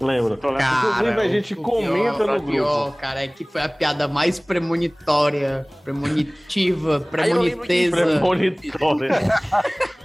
Lembro. Inclusive, a gente o comenta pior, no o grupo. pior, cara, é que foi a piada mais premonitória, premonitiva, premoniteza. Premonitória.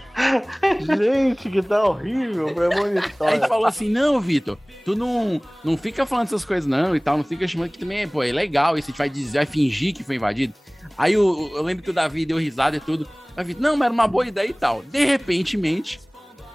gente, que tá horrível. Aí a Premonitória. gente falou assim: não, Vitor, tu não, não fica falando essas coisas, não, e tal, não fica chamando que também, pô, é legal isso, a gente vai dizer, vai fingir que foi invadido. Aí o- eu lembro que o Davi deu risada e tudo. Davi, não, mas era uma boa ideia e tal. De repentemente,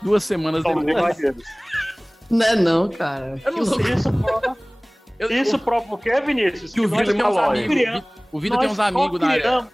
duas semanas Somos depois. Não é não, cara. Eu não sou. Isso prova, Eu- isso prova o quê, Vinícius? Que o nós Vitor tem uns criamos- amigos. O Vitor tem uns amigos na área.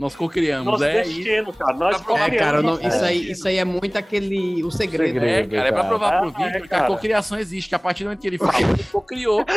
Nós co-criamos, é. Destino, cara. Nós É, cara, não- isso, aí, isso aí é muito aquele. O segredo. É, cara, é pra provar pro Ah, é, Vitor que a cocriação existe, que a partir do momento que ele fala, ele cocriou.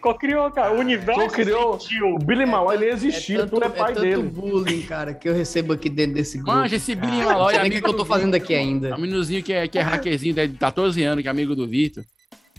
Co-criou, cara. O universo Co-criou. sentiu. O Billy Malloy nem existia, tu é pai tanto dele. bullying, cara, que eu recebo aqui dentro desse grupo. Manja, esse Billy Cara, Malloy não sei é nem o que amigo que eu tô do fazendo aqui ainda. É um meninozinho que é, que é hackerzinho de 14 anos, que é amigo do Vitor,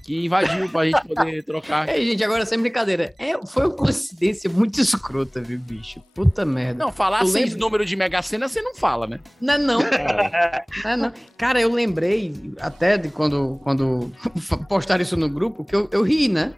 que invadiu pra gente poder trocar. Ei, gente, agora sem brincadeira. É, foi uma coincidência muito escrota, viu, bicho? Puta merda. Não, falar Tu seis números de Mega Sena você não fala, né? Não é não. Não é não. Cara, eu lembrei até de quando, quando postaram isso no grupo, que eu, eu ri, né?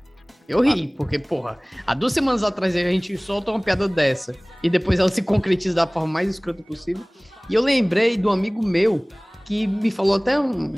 Eu ri, porque, porra, há duas semanas atrás a gente solta uma piada dessa e depois ela se concretiza da forma mais escrota possível. E eu lembrei um amigo meu que me falou até um,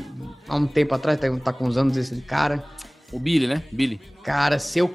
há um tempo atrás, tá, tá com uns anos esse cara. O Billy, né? Billy. Cara, se eu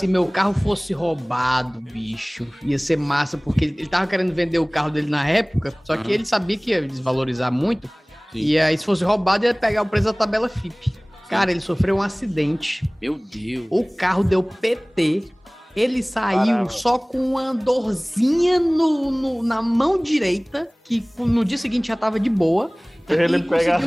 se meu carro fosse roubado, bicho, ia ser massa, porque ele, tava querendo vender o carro dele na época, só que Aham. ele sabia que ia desvalorizar muito. Sim. E aí, se fosse roubado, ia pegar o preço da tabela FIP. Cara, ele sofreu um acidente. Meu Deus. O carro deu PT. Ele saiu Caramba. só com uma dorzinha no, no- na mão direita, que no dia seguinte já tava de boa. Ele pega as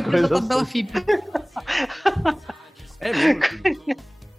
coisas tabela FIP. É mesmo.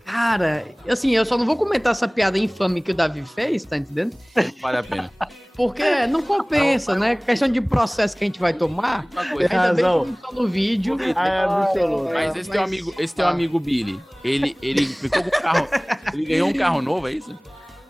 Cara, assim, eu só não vou comentar essa piada infame que o Davi fez, tá entendendo? Vale a pena. Porque não compensa, né? Questão de processo que a gente vai tomar. Ainda bem razão. que não tá no vídeo. Ah, é absoluto. Mas esse teu amigo, esse teu amigo Billy, ele, ele ficou com o carro. Ele ganhou um carro novo, é isso?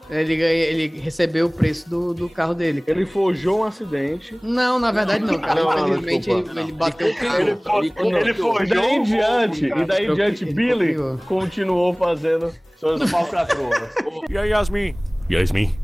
Ele, ele recebeu o preço do, do carro dele. Ele forjou um acidente. Não, na verdade não, cara. Não, não, Infelizmente desculpa. ele, ele bateu o carro. Ele, ele E forjou. daí em diante, e daí em diante, Ele Billy continuou fazendo suas falcatruas. E aí, Yasmin? Yasmin?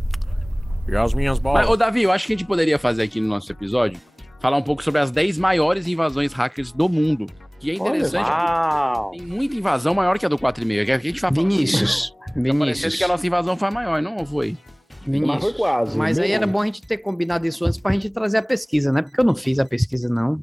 Yasmin as Mas, bolas. ô, Davi, eu acho que a gente poderia fazer aqui no nosso episódio, falar um pouco sobre as 10 maiores invasões hackers do mundo. Que é interessante, Uau. tem muita invasão maior que a do 4,5. Que a gente fala Vinícius. Tá parecendo Vinícius. que a nossa invasão foi maior, não foi? Vinícius. Mas foi quase. Mas aí Bem era bom a gente ter combinado isso antes pra gente trazer a pesquisa, né? Porque eu não fiz a pesquisa, não.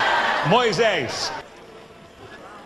Moisés!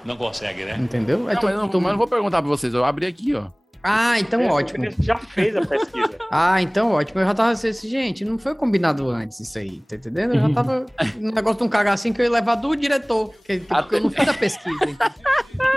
Não consegue, né? Entendeu? É Não, tu- mas, eu não, tu- mas eu não vou perguntar pra vocês, eu abri aqui, ó. Ah, então Esse ótimo. Já fez a pesquisa. Ah, então ótimo. Eu já tava assim, gente, não foi combinado antes isso aí, tá entendendo? Eu já tava no negócio de um cagacinho que eu ia levar do diretor, que, que- porque eu não fiz a pesquisa. então.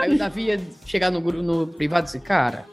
Aí o Davi ia chegar no, no privado e dizer, cara,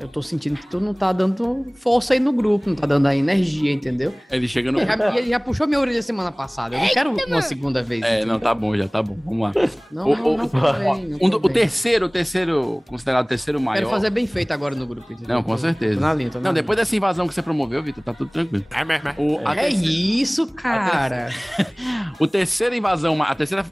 eu tô sentindo que tu não tá dando força aí no grupo, não tá dando a energia, entendeu? Ele chega no. Ele já, ele já puxou minha orelha semana passada. Eu não quero uma segunda vez. É, entendeu? não, tá bom, já tá bom. Vamos lá. Não, O- não, o- não, convém, não um o terceiro, o terceiro, considerado o terceiro maior. Quero fazer bem feito agora no grupo, entendeu? Não, com certeza. Tô na linha, tô na Não, linha. depois dessa invasão que você promoveu, Vitor, tá tudo tranquilo. É mesmo, é. O, É terceira, isso, cara. o terceira invasão, a terceira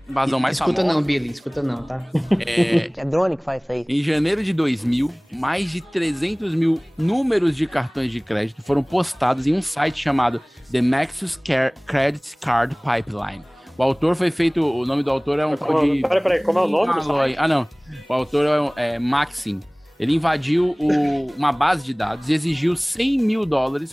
invasão mais escuta famosa não, Billy, escuta não, tá? é É drone que faz isso aí. em janeiro de 2000, mais de 300 mil números de cartões de crédito foram postados em um site chamado The Nexus Care- Credit Card Pipeline. O autor foi feito, o nome do autor é um tal de Peraí, peraí, como é o nome site? Ah, não. O autor é, um- é Maxim. Ele invadiu o- uma base de dados e exigiu 100 mil dólares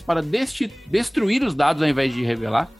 para desti- destruir os dados ao invés de revelar.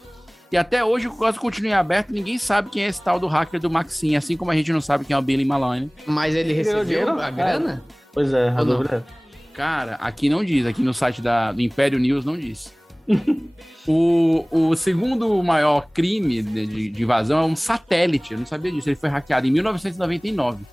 E até hoje o caso continua em aberto, ninguém sabe quem é esse tal do hacker do Maxim, assim como a gente não sabe quem é o Billy Malone. Mas ele recebeu dinheiro? a grana? Pois é, a dúvida é. Cara, aqui não diz, aqui no site da, do Império News não diz. o, o segundo maior crime de, de- de invasão é um satélite, eu não sabia disso, ele foi hackeado em 1999.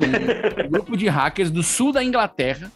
Um grupo de hackers do sul da Inglaterra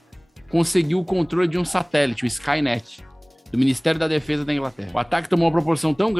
conseguiu o controle de um satélite, o Skynet, do Ministério da Defesa da Inglaterra. O ataque tomou uma proporção tão,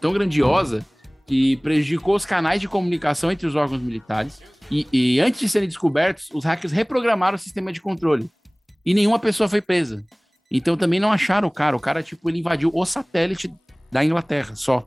tão grandiosa que prejudicou os canais de comunicação entre os órgãos militares. E, e antes de serem descobertos, os hackers reprogramaram o sistema de controle. E nenhuma pessoa foi presa. Então também não acharam o cara. O cara, tipo, ele invadiu o satélite da Inglaterra, só.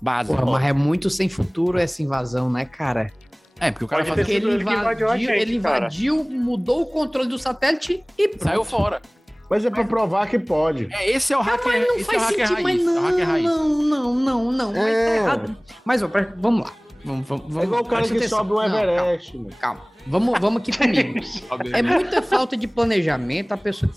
Base. Porra, mas é muito sem futuro essa invasão, né, cara? É, porque o cara faz... sido ele ele invadiu gente, ele cara. invadiu, mudou o controle do satélite e pronto. saiu fora. Mas é pra provar que pode. É, esse é o hacker, Mas não é faz hacker sentido, raiz. mas é o hacker não, não, não, não, não, mas tá É. errado. Mas, ó, vamos lá. Vamos, vamos, É igual o cara que atenção. sobe o Não, calma. Everest, mano. Calma, vamos, vamos aqui comigo. é muita falta de planejamento a pessoa que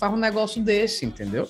faz um negócio desse, entendeu?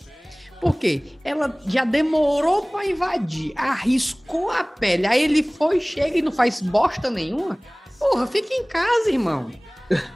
Por quê? Ela já demorou pra invadir, arriscou a pele, aí ele foi, chega e não faz bosta nenhuma. Porra, fica em casa, irmão.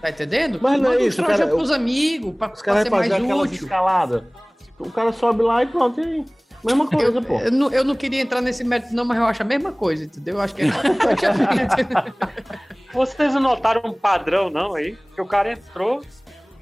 Tá entendendo? Mas não é Manda isso, cara, pros amigos, pra, Os pra caras ser mais útil. escaladas. O cara sobe lá e pronto, e aí? Mesma coisa, pô. Eu não, eu não queria entrar nesse mérito, não, mas eu acho a mesma coisa, entendeu? Eu acho que é Vocês não notaram um padrão, não, aí? Que o cara entrou,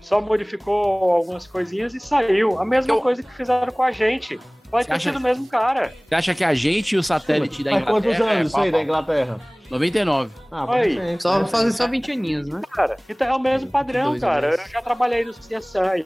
só modificou algumas coisinhas e saiu. A mesma Eu- coisa que fizeram com a gente. Vai Você ter acha- sido o mesmo cara. Você acha que a gente e o satélite da Faz Inglaterra... quantos anos é isso aí da? Inglaterra? 99. Ah, Aí. perfeito. Só fazer só 20 aninhos, né? Cara, então é o mesmo padrão, Dois cara. anos. Eu já trabalhei no CSI.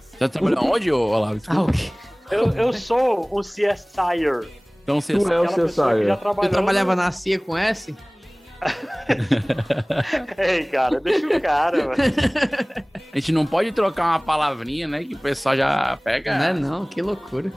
Você trabalhou onde, ô Olavo? Ah, Desculpa. Eu, eu sou um CSIer. Então você Tu é o Aquela pessoa que CSI. já trabalhava na CIA com S? Ei, cara, deixa o cara, velho. A gente não pode trocar uma palavrinha, né? Que o pessoal já pega. Não é não, que loucura.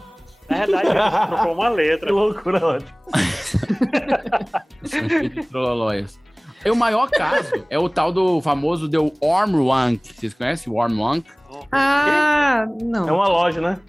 Na verdade, ele trocou uma Que letra. loucura. São de trololóias. E o maior caso é o tal do famoso The Worm Wank. Vocês conhecem o Worm Wank? Ah, não. É uma loja, né?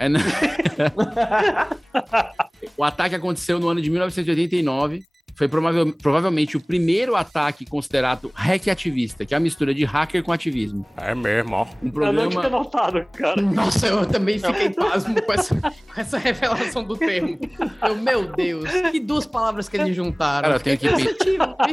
É, né? o ataque aconteceu no ano de 1989. Foi provável- provavelmente o primeiro ataque considerado hack ativista, que é a mistura de hacker com ativismo. É mesmo, ó. Um Eu não tinha notado, cara. Nossa, eu também fiquei pasmo com essa, com essa revelação do termo. Eu, meu Deus, que duas palavras que eles juntaram. Cara, eu tenho que.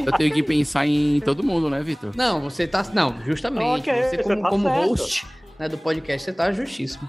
Eu tenho que pensar em todo mundo, né, Vitor? Não, você tá. Não, justamente. Ok, você, você como, tá como certo. host né, do podcast, você tá justíssimo.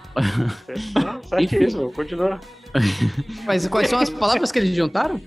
Certíssimo, continua. Mas quais são as palavras que eles juntaram?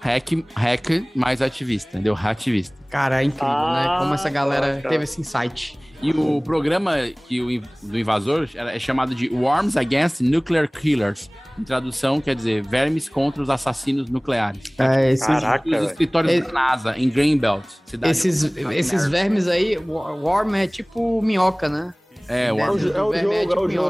Hack, hacker mais ativista, entendeu? Ativista. Cara, é incrível, né? Ah, Como essa galera cara. teve esse insight. E o programa que o, do invasor era- é chamado de Worms Against Nuclear Killers. Em tradução, quer dizer, vermes contra os assassinos nucleares. É, esses, Caraca, Os escritórios É- da NASA, em Greenbelt. cidade esses, esses vermes aí, worm é tipo minhoca, né? É, o Worms. do é o verme jogo, é tipo o minhoca.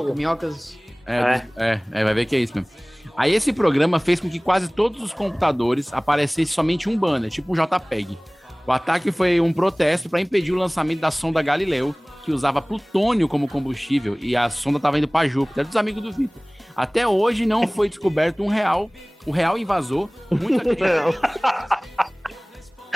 jogo. Minhocas. É, é, é, vai ver que é isso mesmo. Aí esse programa fez com que quase todos os computadores aparecesse somente um banner, tipo um JPEG. O ataque foi um protesto para impedir o lançamento da sonda Galileu, que usava plutônio como combustível, e a sonda estava indo para Júpiter, dos amigos do Vitor. Até hoje não foi descoberto um real, o real invasor. Muita.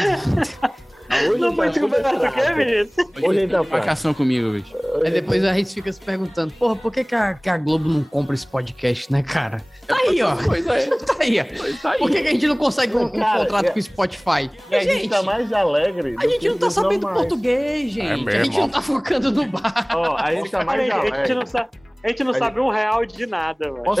Hoje Não foi tá super descoberto o quê, fraco. Vinícius? Hoje ele tá. Marcação comigo, bicho. Aí depois a gente fica se perguntando, porra, por que, que, a, que a Globo não compra esse podcast, né, cara? Tá aí, ó. Pois é. Tá aí, ó. Tá aí. Por que, que a gente não consegue um, um Cara, contrato é- com o Spotify? E a gente gente, tá mais alegre. a gente que não tá sabendo português, gente. a mesmo, gente não tá focando no bar. Ó, a gente tá mais aí, a gente alegre. não sabe, a gente não sabe um real de nada, velho. Posso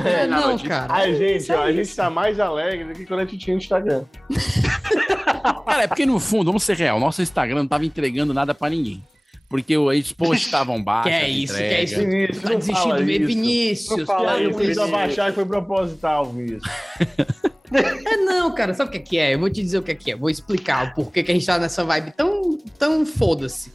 É, a não, cara. A gente, é ó, a gente tá mais alegre do que quando a gente tinha Instagram. Cara, é porque no fundo, vamos ser real, nosso Instagram não tava entregando nada pra ninguém. Porque os posts estavam baixos. Que é a isso, que entrega. é isso. Vinícius, Tá desistindo fala de ver isso. Vinícius. Não fala cara, Eu Vinícius. abaixar e foi proposital, Vinícius. É não, cara, sabe o que é que é? Eu vou te dizer o que é que é. Vou explicar o porquê que a gente tá nessa vibe tão, tão foda-se.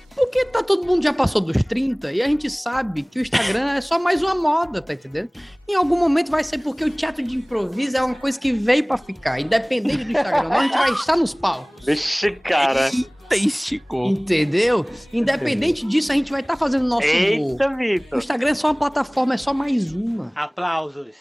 Porque tá todo mundo já passou dos 30 e a gente sabe que o Instagram é só mais uma moda, tá entendendo? Em algum momento vai ser porque o teatro de improviso é uma coisa que veio pra ficar. Independente do Instagram, não, a gente vai estar nos palcos. Vixe, cara. Esticou. Entendeu? Independente disso, a gente vai estar fazendo nosso humor. Eita, O Vitor. Instagram é só uma plataforma, é só mais uma. Aplausos.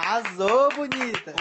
Arrasou, bonita.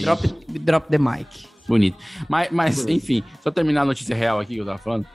Drop, drop the mic. Bonito. Mas, mas enfim, só terminar a notícia real aqui que eu tava falando.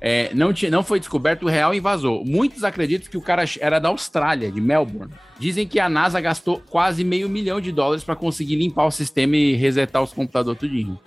É, não, tinha, não foi descoberto o real invasor. Muitos acreditam que o cara era da Austrália, de Melbourne. Dizem que a NASA gastou quase meio milhão de dólares para conseguir limpar o sistema e resetar os computadores tudinho.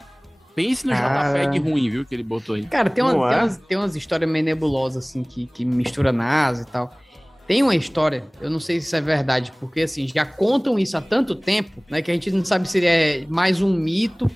Pense no Ah. JPEG ruim, viu, que ele botou aí. Cara, tem, uma- tem é? umas, tem umas histórias meio nebulosas, assim, que, que mistura NASA e tal. Tem uma história, eu não sei se isso é verdade, porque, assim, já contam isso há tanto tempo, né, que a gente não sabe se é mais um mito,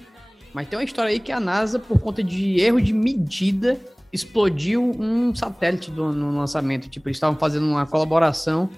mas tem uma história aí que a NASA, por conta de erro de medida, explodiu um satélite do- no lançamento. Tipo, eles estavam fazendo uma colaboração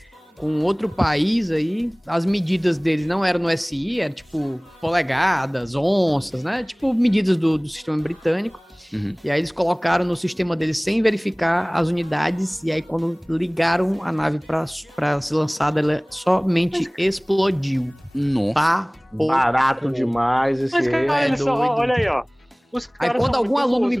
com outro país aí, as medidas deles não eram no SI, era tipo polegadas, onças, né? Tipo medidas do, do sistema britânico. Uhum. E aí eles colocaram no sistema deles sem verificar as unidades, e aí quando ligaram a nave para ser lançada, ela somente explodiu. Nossa. Barato demais esse Mas, cara, é doido. olha aí, ó. Os Aí quando algum aluno me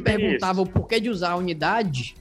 perguntava o porquê de usar a unidade,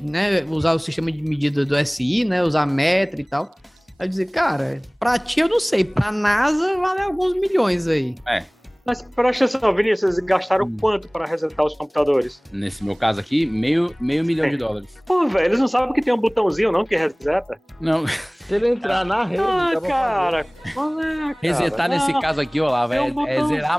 né, usar o sistema de medida do SI, né, usar metro e tal, eu dizer, cara, pra ti eu não sei, pra NASA vale alguns milhões aí. É, Mas presta atenção, Vinícius, eles gastaram Hum. quanto para resetar os computadores? nesse meu caso aqui, meio, meio milhão É. de dólares. Pô, velho, eles não sabem que tem um botãozinho, não, que reseta? Não, Se ele entrar na rede, Ah, dá pra cara, qual é, cara? resetar nesse Não, caso aqui, Olavo, é, é um é zerar a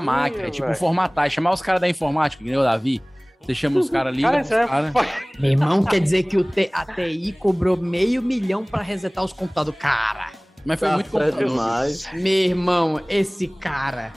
máquina, é tipo velho. formatar, chamar os caras da informática, que nem o Davi, Você chama os caras, liga Cara, é caras. Meu irmão, quer dizer que o T- a TI cobrou meio milhão pra resetar os computadores. Cara, Mas foi Tá muito computador. demais. meu irmão, esse cara.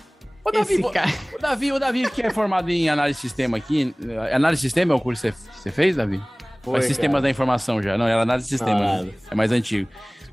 Ô, Davi, esse vo- cara. o Davi, o Davi que é formado em análise de sistema aqui. eh, Análise de sistema é o curso que você- fez, Davi? Foi, é sistemas cara. da informação já? Não, era análise de sistema. Ah, né? É mais antigo.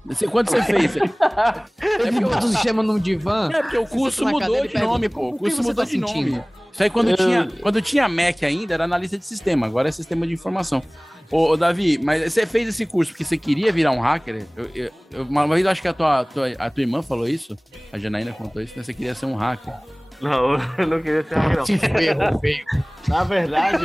Você, quando você fez? Ele botou o sistema num divã. É porque o curso mudou de nome, pô. O "O curso mudou tá de nome. sentindo?" Isso aí quando Eu- tinha, quando tinha Mac ainda, era analista de sistema. Agora é sistema de informação. Ô, ô, Davi, mas você fez esse curso porque você queria virar um hacker? Eu, eu- eu- uma vez eu acho que a tua, tua- a tua irmã falou isso. A Janaína contou isso, né? Você queria ser um hacker. Não, eu não queria ser hacker, não. Ferrou, feio. Na verdade,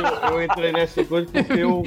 eu, eu entrei nessa coisa porque eu,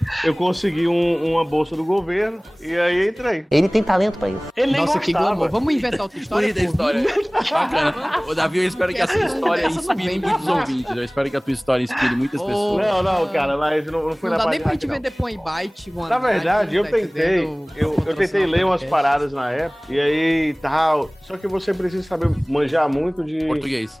eu consegui um- uma bolsa do governo e aí entrei. Ele tem talento pra isso. Ele nem Nossa, que glamour. Vamos inventar outra história? Bonita a história. Bacana. Ô, Davi, eu espero que essa Essa- história inspire muitos ouvintes. Eu espero que a tua história inspire muitas Ô, pessoas. Não, não, cara, mas não, não foi Não na dá parte nem pra gente vender põe byte. Na verdade, eu tentei, eu, eu tentei ler umas paradas na época, e aí tal. Só que você precisa saber manjar muito de Português.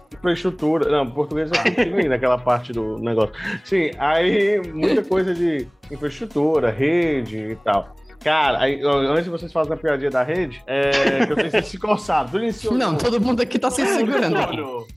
Infraestrutura. Não, português é contigo aí naquela parte do negócio. Sim, aí muita coisa de infraestrutura, rede e tal. Cara, aí, antes de vocês fazerem a piadinha da rede, é que eu tenho se isso. Não, todo mundo aqui tá se segurando.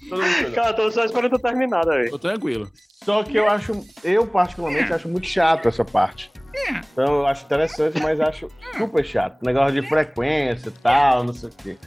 Todo mundo. Cara, tô só esperando tu terminar aí. Tô tranquilo. Só que eu acho, eu particularmente acho muito chato essa parte. Então eu acho interessante, mas acho super chato. Negócio de frequência e tal, não sei o quê.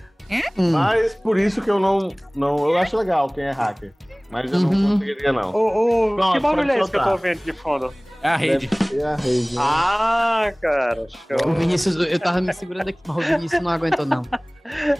Hum. Mas por isso que eu não, não. Eu acho legal quem é hacker. Mas eu não Uhum. conseguiria, não. O, o, Pronto, que barulho é esse que eu tô vendo de fundo? É a rede. Ser a rede. né? Ah, cara. O show. Vinícius, eu tava me segurando aqui, mas o Vinícius não aguentou, não.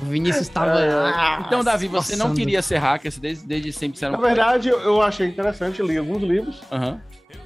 O Vinícius tava. Ah, Então, Davi, você não coçando. queria ser hacker, desde, desde sempre você era Na verdade, eu, eu achei interessante, li alguns livros, Aham.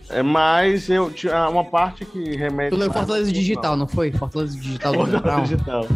é, mas eu tinha uma parte que remete. Tu leu Fortaleza Digital, não foi? Fortaleza Digital do Fortaleza. Digital.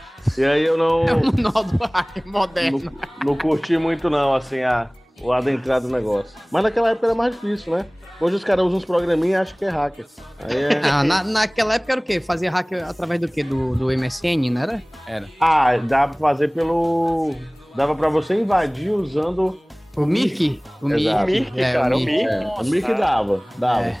E aí eu não. É o manual do hacker moderno. não, não curti muito, não, assim, a, o adentrar do negócio. Mas naquela época era mais difícil, né? Hoje os caras usam uns programinhas e acham que é hacker. Aí é... Ah, na, naquela época era o quê? Fazia hacker através do quê? Do, do MSN, não era? Era. Ah, dá pra fazer pelo. Dava pra você invadir usando. O Mirk? O Mirk, é, cara, o Mirk. Mirk. É, o Mic dava, dava. É.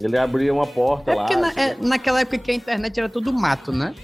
Ele abria uma porta É lá. porque na- assim. é, naquela época que a internet era tudo mato, né?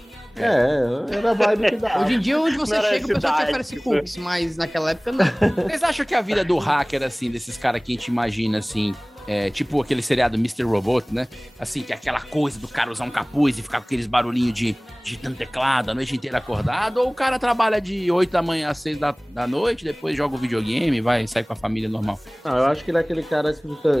É, era a vibe que dava. Hoje em dia, onde você Não chega, o pessoal te oferece cookies, mas naquela época não. Vocês acham que a vida do hacker, assim, desses caras que a gente imagina, assim, é, tipo aquele seriado Mr. Robot, né? Assim, que é aquela coisa do cara usar um capuz e ficar com aqueles barulhinhos de digitando teclado a noite inteira acordado, ou o cara trabalha de 8 da manhã às 6 da, da noite, depois joga o videogame, vai sair com a família normal. Não, eu acho que ele é aquele cara que fica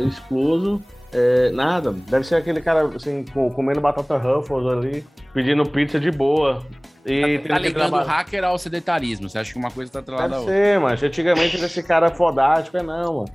excluso. É, nada. Deve ser aquele cara, assim, co- comendo batata Ruffles ali, pedindo pizza de boa. E Tá que ligando o hacker ao sedentarismo. Você acha que uma coisa tá atrelada Deve outra? ser, mas antigamente era esse cara fodástico, é não, mano.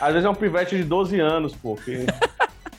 Às vezes é um pivete de 12 anos, pô, que,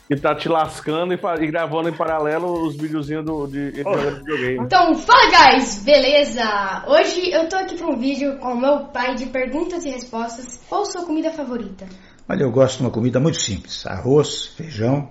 que tá te lascando e, e gravando em paralelo os videozinhos do, de, jogando videogame. Então, fala guys, beleza? Hoje eu tô aqui pra um vídeo com o meu pai de perguntas e respostas. Qual sua comida favorita? Olha, eu gosto de uma comida muito simples: arroz, feijão,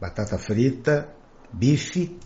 batata frita, bife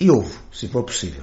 e ovo, se for possível.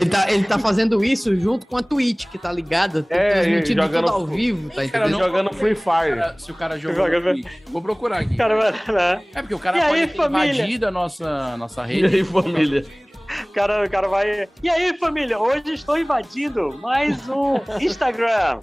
Ele tá, ele tá fazendo isso junto com a Twitch, que tá ligada, É, transmitindo e jogando tudo ao vivo, tá Cara, entendendo? não- jogando Free Fire. Cara, Se o cara jogou Twitch. Vou procurar aqui. Cara, né? É porque o cara E pode aí, ter família? invadido a nossa, nossa E rede. aí, família? O cara, o cara vai. E aí, família? Hoje estou invadindo mais um Instagram.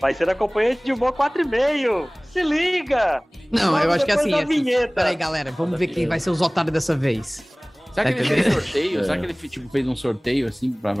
Vai ser a companhia de humor 4,5. Se liga! Não, Logo eu acho que é assim. da assim vinheta. peraí, galera, vamos ver quem vai ser os otários dessa vez. Será que Tá ele fez sorteio? É. Será que ele tipo, fez um sorteio assim pra.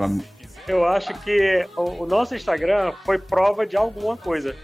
Eu acho que o, o nosso Instagram foi prova de alguma coisa.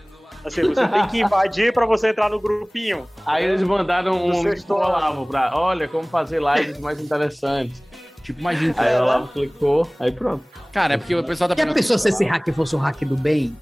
Assim, você tem que invadir pra você entrar no grupinho. Aí eles mandaram um Você link pro estou- Olavo pra, olha, como fazer lives mais interessantes. Tipo, imagina. Aí o Olavo clicou, aí pronto. Cara, é porque o pessoal tá Já pensou se esse hacker fosse um hacker do bem?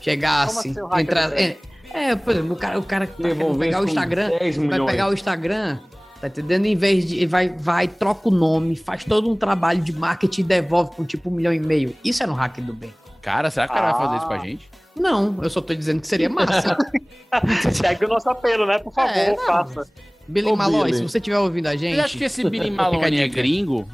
Chegasse, Como assim, hacker entrar. É, é, por exemplo, o cara, o cara que tá pegar o Instagram, 10 vai pegar o Instagram, tá entendendo? Em vez de. Vai, vai, troca o nome, faz todo um trabalho de marketing e devolve com tipo um milhão e meio. Isso era um hacker do bem. Cara, será que o cara vai fazer isso com a Ah. gente? Não, eu só tô dizendo que seria massa. Segue o nosso apelo, né? Por favor, É, não. faça. Billy Billy. se você estiver ouvindo a gente. Você acha que esse Billy Malone é gringo?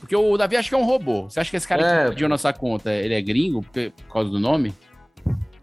Porque o Davi acha que é um robô. Você acha que esse cara É. que invadiu nossa conta, ele é gringo porque, por causa do nome?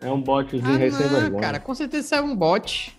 É um botzinho Ah, não, recém-vergonha. cara, com certeza isso é um bot.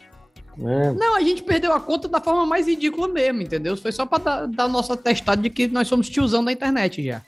É. Não, a gente perdeu a conta da forma mais ridícula mesmo, entendeu? Foi só pra dar, dar nosso atestado de que nós somos tiozão da internet já.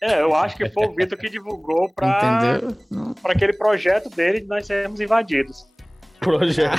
É, eu acho que foi o Vitor que divulgou pra, pra aquele projeto dele de nós sermos invadidos. Projeto.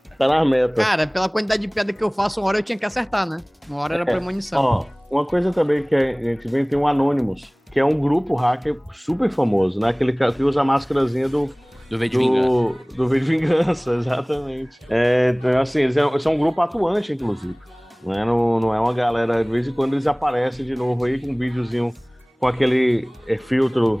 tá na meta. Cara, pela quantidade de piada que eu faço, uma hora eu tinha que acertar, né? Uma hora era É. premonição. Ó, uma coisa também que a gente vem tem o Anonymous, que é um grupo hacker super famoso, né? Aquele que usa a máscarazinha do. Do V de do, Vingança. do V de Vingança, exatamente. É, então, assim, eles é- são um grupo atuante, inclusive. Não é, não, não é uma galera, de vez em quando eles aparecem de novo aí com um videozinho com aquele é, filtro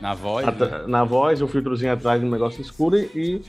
Na voz. atra- na voz, o filtrozinho atrás do negócio escuro e, e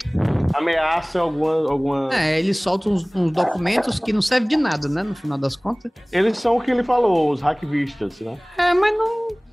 ameaça alguma. alguma... É, eles soltam uns, uns documentos que não servem de nada, né? No final das contas. Eles são o que ele falou, os hackvistas, né? É, mas não.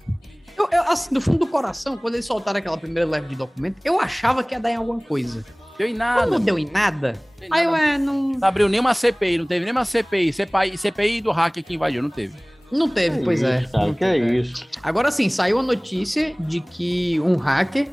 Eu, eu, assim, do fundo do coração, quando eles soltaram aquela primeira leve de documento, eu achava que ia dar em alguma coisa. Deu em nada. Quando não deu em nada, aí eu, é, não. Não abriu nenhuma CPI, não teve nenhuma CPI. CPI, CPI do hacker que invadiu, não teve. Não teve, Que pois é. isso, cara, Não que é teve. isso. Agora sim, saiu a notícia de que um hacker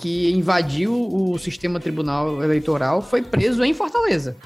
que invadiu o sistema tribunal eleitoral foi preso em Fortaleza.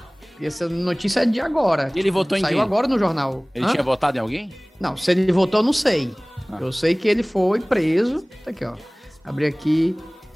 Essa notícia é de agora. E ele votou em Saiu quem? agora no jornal. Ele Hã? tinha votado em alguém? Não, se ele votou, eu não sei. Ah. Eu sei que ele foi preso. Tá aqui, ó. Abri aqui.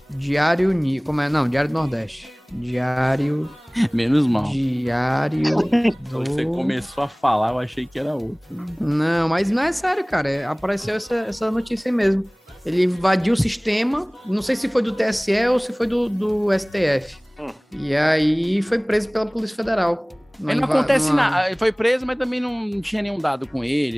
Diário Ni... Como é? Não, Diário do Nordeste. Diário. Menos mal. Diário do. Quando você começou a falar, eu achei que era outro. Não, mas não é sério, cara. É- Apareceu essa, essa notícia aí mesmo. Ele invadiu o sistema, não sei se foi do TSE ou se foi do, do STF. Hum. E aí foi preso pela Polícia Federal. Não inva- acontece numa- nada. Ele foi preso, mas também não tinha nenhum dado com ele.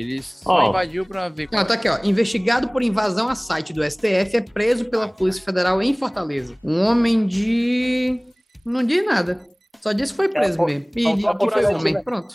Ele só Ó. invadiu pra ver. Não, tá aqui, ó. Investigado por invasão a site do STF, é preso pela Polícia Federal em Fortaleza. Um homem de. Não diz nada. Só disse que foi preso por- mesmo. E que foi homem. né? Pronto.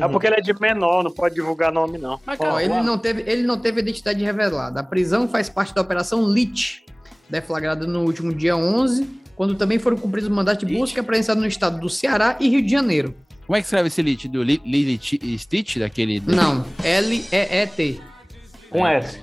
É porque ele é de menor, não pode divulgar nome, não. Ó, ele, não teve, ele não teve identidade revelada. A prisão faz parte da Operação LIT, deflagrada no último dia 11, quando também foram cumpridos o mandato de busca e apreensão no estado do Ceará e Rio de Janeiro. Como é que escreve esse lit? Do Li- Lilith Stitch? Daquele. Não, L-E-E-T. Com S.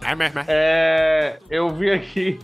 É, eu vi aqui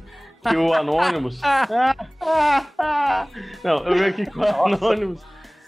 que o Anonymous. Não, eu vi aqui que o Anonymous.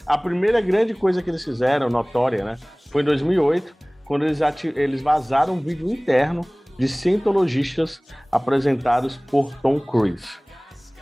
A primeira grande coisa que eles fizeram, notória, né? Foi em 2008, quando eles, ati- eles vazaram um vídeo interno de cientologistas apresentados por Tom Cruise.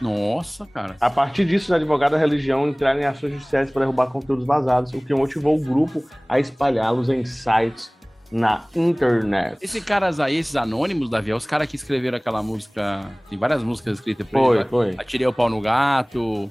Nossa, cara. A partir disso, os advogados da religião entraram em ações judiciais para derrubar conteúdos vazados, o que motivou o grupo a espalhá-los em sites na internet. Esse caras aí, esses anônimos, Davi, é os caras que escreveram aquela música. Tem várias músicas escritas por Foi, ele. né? foi. Atirei o pau no gato.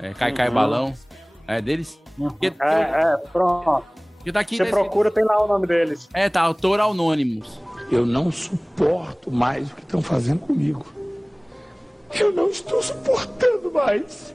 é, cai, cai Uhum. balão. É deles? Porque, É, é, pronto. tá Você tá procura, tem lá o nome deles. É, tá, autor Anônimos. Eu não suporto mais o que estão fazendo comigo. Eu não estou suportando mais.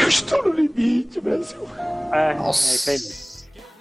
Eu estou no limite, Brasil. É, Nossa. é.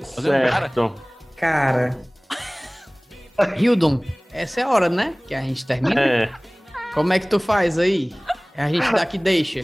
Certo. Cara. Hildon, essa é a hora, né? Que a gente termina. É. Como é que tu faz aí? A gente daqui deixa.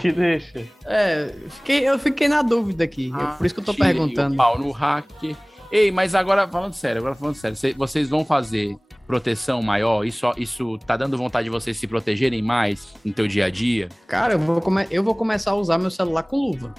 que deixa. É, fiquei, eu fiquei na dúvida aqui. é por isso que eu tô perguntando. O pau no hacker. Ei, mas agora falando sério, agora falando sério, cê- vocês vão fazer proteção maior? Isso, isso tá dando vontade de vocês se protegerem mais no teu dia a dia? Cara, eu vou, come- eu vou começar a usar meu celular com luva.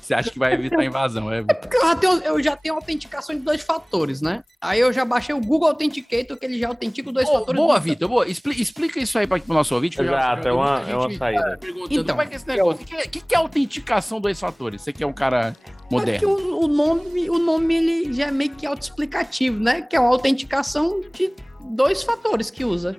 Você acha que vai evitar invasão? É, Porque eu já, tenho, eu já tenho autenticação de dois fatores, né? Aí eu já baixei o Google Authenticator, que ele já autentica os dois fatores. boa, Vitor, boa. Expli- explica isso aí para o nosso ouvinte. que eu já- Exato, é uma, é uma saída. perguntando, Então. como é que é esse negócio? O que, é- que que é autenticação dois fatores? Você que é um cara É que moderno. o, o nome, o nome ele já é meio que autoexplicativo, né? Que é uma autenticação de dois fatores que usa. né?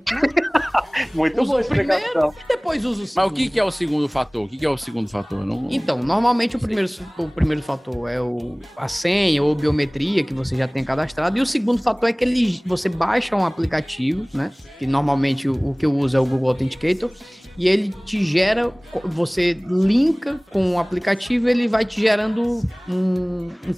Muito Usa boa a o primeiro explicação. e depois usa o Mas segundo. o que, que é o segundo fator? O que, que é o segundo fator? Não... Então, normalmente o primeiro, o primeiro fator é o, a senha ou biometria que você já tem cadastrado, e o segundo fator é que ele, você baixa um aplicativo, né? Que normalmente o, o que eu uso é o Google Authenticator, e ele te gera, você linka com o aplicativo, ele vai te gerando um, um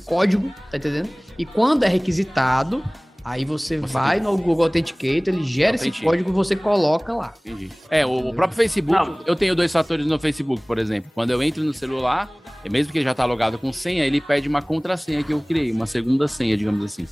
código, tá entendendo? E quando é requisitado, aí você, vai no Google Authenticator, ele gera esse Autentica. código e você coloca lá. Entendi. É, o, o próprio Facebook, eu tenho dois fatores no Facebook, por exemplo. Quando eu entro no celular, e mesmo que ele já tá logado com senha, ele pede uma contrassenha que eu criei, uma segunda senha, digamos assim.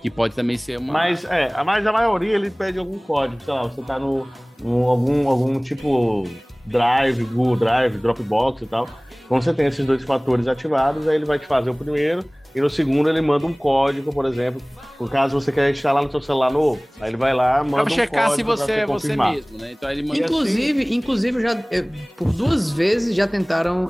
Que pode também ser uma. Mas, é, mas a maioria ele pede algum código, sei lá, você tá no, no algum, algum tipo Drive, Google Drive, Dropbox e tal. Quando você tem esses dois fatores ativados, aí ele vai te fazer o primeiro e no segundo ele manda um código, por exemplo, por caso você quer instalar no seu celular novo. Aí ele vai lá, manda Pra um checar se código pra você é você mesmo, né? Então ele manda Inclusive, inclusive já, eu- por duas vezes já tentaram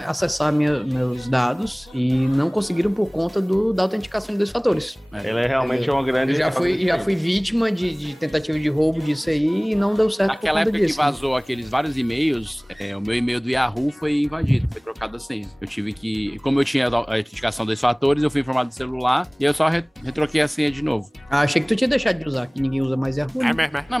acessar minha- meus dados e não conseguiram por conta do, da autenticação de dois fatores. Ele é realmente uma grande. Eu já fui, já fui vítima de, de tentativa de roubo disso aí e não deu certo Naquela por época conta que disso. vazou aqueles vários e-mails, é, o meu e-mail do Yahoo foi invadido, foi trocado a senha. Eu tive que, como eu tinha a autenticação dois fatores, eu fui informado do celular e eu só re- retroquei a senha de novo. Ah, achei que tu tinha deixado de usar, que ninguém usa mais Yahoo. né? Não,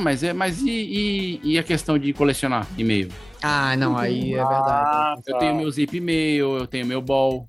mas é, mas e, e- e a questão de colecionar e-mail? Ah, não, aí é verdade. Eu tenho meu zip e-mail, eu tenho meu ball.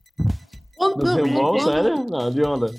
Seu não, sério? Não, de onda.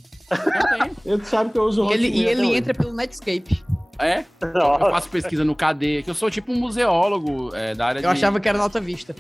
Ele sabe que eu uso E ele, e ele entra pelo Netscape. É? Eu faço pesquisa no KD, que eu sou tipo um museólogo é, da área de... Eu achava que era na Alta Vista.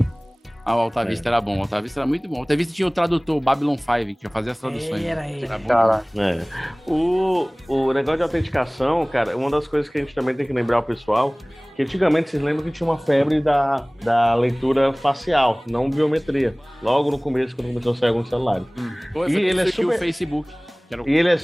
Ah, o Alta Vista era bom, o Alta Vista era muito bom. O Alta Vista tinha o tradutor, o Babylon 5, que eu fazia as traduções. Era ele. bom. É. O, o negócio de autenticação, cara, uma das coisas que a gente também tem que lembrar o pessoal, que antigamente vocês lembram que tinha uma febre da, da leitura facial, não biometria. Logo no começo, quando começou a sair alguns celulares. Foi, E ele é super- o Facebook. que era o- E ele é.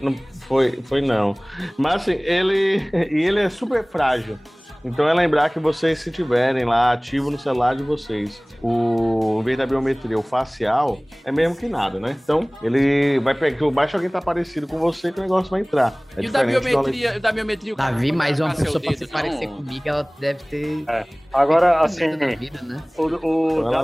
Não, foi, foi não. Mas assim, ele. E ele é super frágil. Então é lembrar que vocês, se tiverem lá ativo no celular de vocês, o em vez da biometria, o facial, é mesmo que nada, né? Então, ele vai pegar. Baixa alguém tá parecido com você que o negócio vai entrar. É E o da do- biometria, o da biometria, o cara Davi, mais uma pessoa pra se parecer não. comigo, ela deve ter. Agora, assim, vida, né? o, o Ela da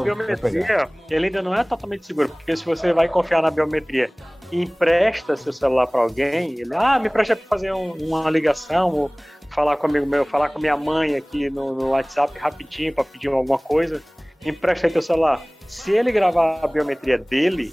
biometria, ele ainda não é totalmente seguro, porque se você vai confiar na biometria e empresta seu celular para alguém, ele, ah, me presta para fazer um- uma ligação, ou falar com um amigo meu, falar com minha mãe aqui no, no WhatsApp rapidinho para pedir alguma coisa, empresta aí teu celular. Se ele gravar a biometria dele,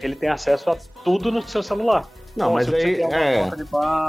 ele tem acesso a tudo no seu celular. Não, Então, mas aí- é.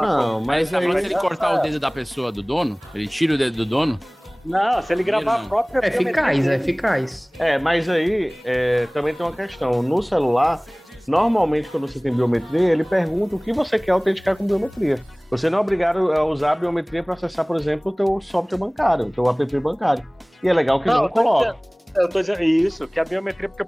Não, mas aí. se ele cortar o dedo da pessoa, do dono? Ele tira o dedo do dono? Não, se ele gravar Não. a própria É eficaz, é eficaz. É, mas aí é, também tem uma questão. No celular, normalmente quando você tem biometria, ele pergunta o que você quer autenticar com biometria. Você não é obrigado a usar a biometria para acessar, por exemplo, o teu software bancário, o teu app bancário. E é legal que não, tô coloca. Eu tô dizendo isso, que a biometria, porque o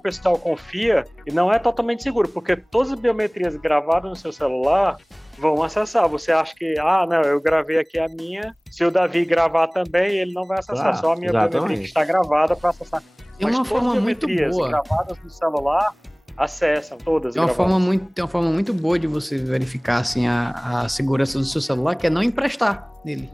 pessoal confia, e não é totalmente seguro, porque todas as biometrias gravadas no seu celular vão acessar. Você acha que, ah, não, eu gravei aqui a minha, se o Davi gravar também, ele não vai acessar, Ah, só a minha exatamente. biometria que está gravada para acessar. Tem Mas uma todas forma as muito biometrias boa. gravadas no celular acessam, todas Tem uma, forma muito, tem uma forma muito boa de você verificar assim, a, a segurança do seu celular, que é não emprestar nele.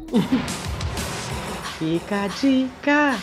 Fica a dica.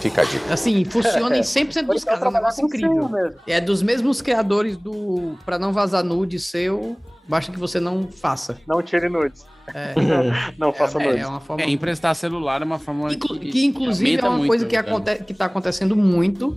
Fica a dica. Assim, funciona em 100% dos casos, é um negócio incrível. É dos mesmos criadores do Pra não vazar nude seu, basta que você não faça. Não tire nudes. É. não faça é, nudes. é uma forma É, emprestar celular é uma forma Inclu- que inclusive é uma muito coisa que aconte que está acontecendo muito.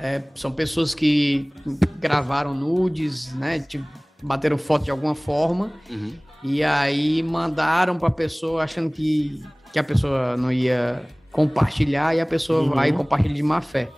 É, são pessoas que gravaram nudes, né? Tipo, bateram foto de alguma forma Uhum. e aí mandaram para a pessoa achando que, que a pessoa não ia compartilhar e a pessoa Uhum. vai e compartilha de má fé.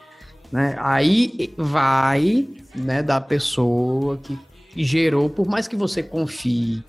Né? Aí vai né, da pessoa que gerou, por mais que você confie,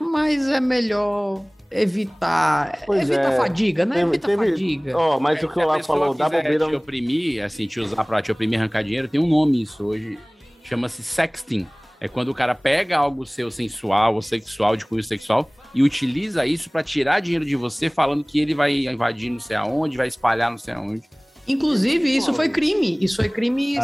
mas é melhor evitar, Pois evita é. a fadiga, né? Teve- evita teve- a fadiga. Ó, mas o que o pessoa falou, dá bobeira. te oprimir, assim, te usar pra te oprimir e arrancar dinheiro, tem um nome isso hoje. Chama-se sexting. É quando o cara pega algo seu sensual ou sexual, de cunho sexual, e utiliza isso pra tirar dinheiro de você, falando que ele vai invadir não sei aonde, vai espalhar não sei aonde. Inclusive, isso foi crime. Isso foi crime Ah.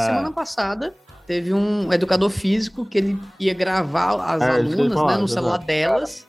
semana passada. Teve um educador físico que ele ia gravar as É, alunas falar, né, no celular delas.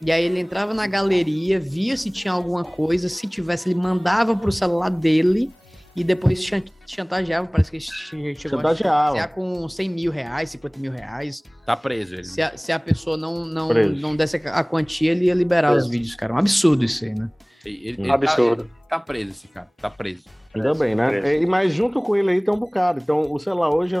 E aí ele entrava na galeria, via se tinha alguma coisa. Se tivesse, ele mandava pro celular dele e depois chan- chantageava. Parece que che- chegou Chantageava. a chantagear com 100 mil reais, 50 mil reais. Tá preso ele. Se a, se a pessoa não, não, Preso. não desse a quantia, ele ia liberar Preso. os vídeos, cara. Um absurdo isso aí, né? Ele, ele Um Absurdo. Tá, tá preso esse cara, tá preso. Ainda bem, né? Preso. E mas junto com ele aí tem um bocado. Então o celular hoje é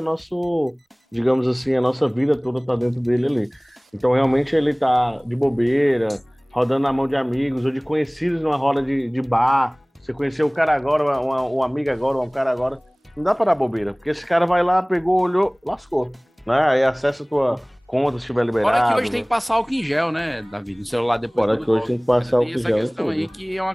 nosso, digamos assim, a nossa vida toda tá dentro dele ali. Então realmente ele tá de bobeira, rodando na mão de amigos ou de conhecidos numa roda de, de bar. Você conheceu o cara agora, uma, uma, um amigo agora, um cara agora. Não dá pra dar bobeira, porque esse cara vai lá, pegou, olhou, lascou. Né? Aí acessa a tua conta se tiver liberado. Fora que hoje tem que passar álcool em gel, né, Davi? No celular depois. Fora que hoje tem que passar álcool em essa gel e questão aí que é uma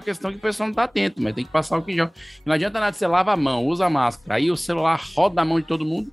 questão que o pessoal não tá atento, mas tem que passar álcool em gel. Não adianta nada, você lava a mão, usa a máscara, aí o celular roda a mão de todo mundo,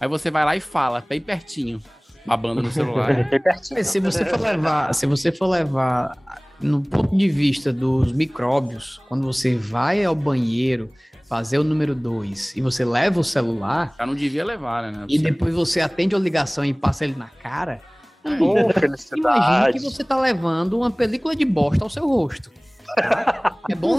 aí você vai lá e fala, bem pertinho, babando no celular. Mas se você for levar, se você for levar no ponto de vista dos micróbios, quando você vai ao banheiro fazer o número 2 e você leva o celular Já não devia levar, né? e depois você atende a ligação e passa ele na cara, Ô, imagine felicidade. que você tá levando uma película de bosta ao seu rosto. tá? É bom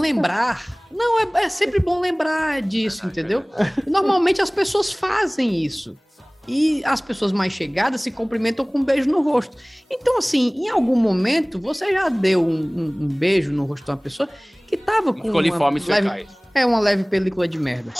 lembrar. Não, é, é sempre bom lembrar disso, entendeu? Normalmente as pessoas fazem isso. E as pessoas mais chegadas se cumprimentam com um beijo no rosto. Então, assim, em algum momento, você já deu um, um- um beijo no rosto de uma pessoa que tava com uma Coliformes leve, fecais. é uma leve película de merda.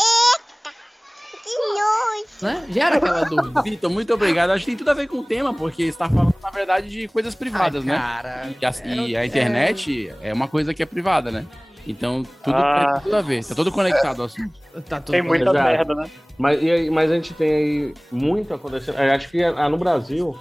Né? Gera aquela dúvida. Vitor, muito obrigado. Acho que tem tudo a ver com o tema, porque você está falando, na verdade, de coisas privadas, Ai, né? cara, e, a, e a internet é... uma coisa que é privada, né? Então, tudo Ah. tem tudo a ver. Tá todo conectado ao assunto. Tá Tem muita merda, né? Mas, e aí- mas a gente tem aí muito acontecendo. Eu acho que ah, no Brasil,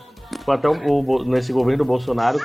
até o, o nesse governo do Bolsonaro,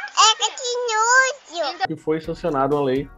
que foi sancionado uma lei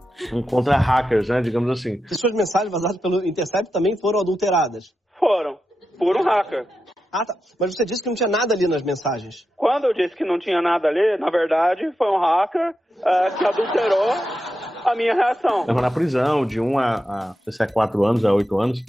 contra hackers, né? Digamos assim. E suas mensagens vazadas pelo Intercept também foram adulteradas? Foram. Por um hacker. Ah, tá. Mas você disse que não tinha nada ali nas mensagens. Quando eu disse que não tinha nada ali, na verdade, foi um hacker eh, que adulterou a minha reação. Leva na prisão de 1 a, a não sei se é 4 anos, a 8 anos.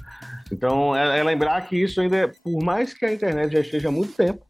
Então, é, é lembrar que isso ainda, é- por mais que a internet já esteja há muito tempo,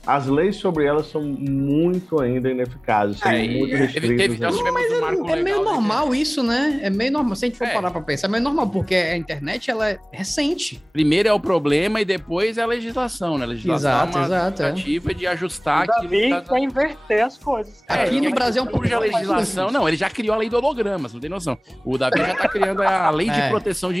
as leis sobre elas são muito ainda ineficazes, são É, muito restritas. nós né? tivemos um marco É meio de- normal isso, né? É meio normal. Se a gente for parar pra pensar, é meio normal, porque a internet ela é recente. Primeiro é o problema e depois é a legislação, né? A legislação Exato, é uma exato, é. tentativa de ajustar O Davi aquilo que tá- quer inverter as coisas. Aqui no É, Brasil é um pouco mais legislação. Não, ele já criou a lei do holograma, você não tem noção. O Davi já tá criando a lei de É. proteção de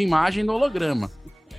imagem do holograma.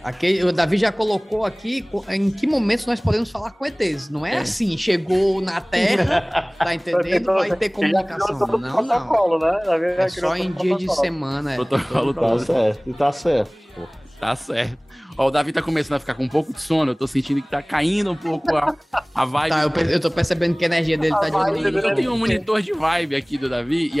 Aqui, o Davi já colocou aqui em que momentos nós podemos falar com ETs. Não é, assim, chegou na Terra, tá entendendo? Vai ter comunicação. Não, não. protocolo, né? Já É só em todo dia de semana. É. Protocolo Tá certo, tá certo. pô. Tá certo. Ó, o Davi tá começando a ficar com um pouco de sono. Eu tô sentindo que tá caindo um pouco a, a vibe. Tá, eu, pe- eu tô percebendo que a energia dele tá diminuindo. Eu tenho um monitor de vibe aqui do Davi, e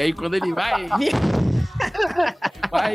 aí quando ele vai. vai.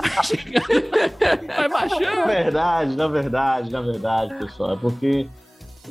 Vai Na baixando. verdade, na verdade, na verdade, pessoal, é porque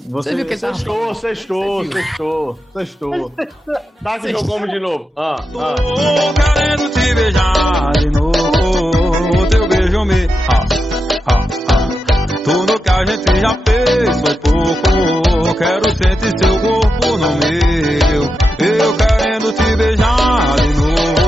você, Você viu que sextou, falando? sextou, Você viu? sextou, sextou. Tá que eu como de novo. Ah, ah. Tô querendo te beijar de novo. Teu beijo me. Ah, ah, ah. Tudo que a gente já fez foi pouco. Quero sentir seu corpo no meu. Eu querendo te beijar de novo.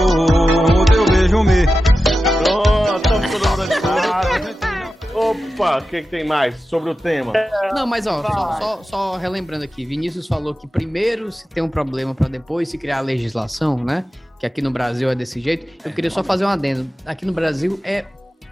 O que, que tem mais sobre o tema? Não, mas ó, só, só- só relembrando aqui, Vinícius falou que primeiro se tem um problema pra depois se criar a legislação, né? Que aqui no Brasil é desse jeito. Eu queria só fazer um adendo. Aqui no Brasil é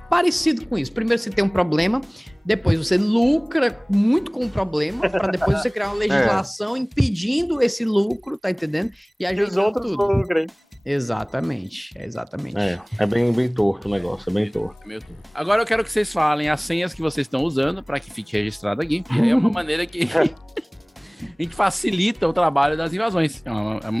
parecido com isso. Primeiro você tem um problema, depois você lucra muito com o problema, pra depois você criar uma legislação impedindo esse lucro, tá entendendo? E a gente outros tudo. lucrem. Exatamente, é exatamente. É, é bem, bem torto o negócio, é bem torto. Meu Deus. Agora eu quero que vocês falem as senhas que vocês estão usando para que fique registrado aqui. E aí é uma maneira que a gente facilita o trabalho das invasões. É uma, é uma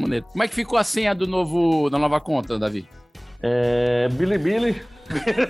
maneira. Como é que ficou a senha do novo, da nova conta, Davi? É, Billy Billy.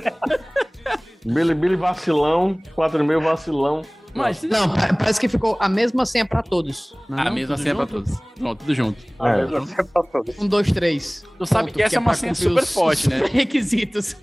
Billy Billy vacilão, 4 mil vacilão. Mas, Não, pa- parece que ficou a mesma senha pra todos. não é a não? mesma Tudo senha pra junto? todos. Pronto, tudo junto. É. Um, dois, três. Tu sabe Ponto, que essa é uma pra senha super os- forte, né? os Requisitos.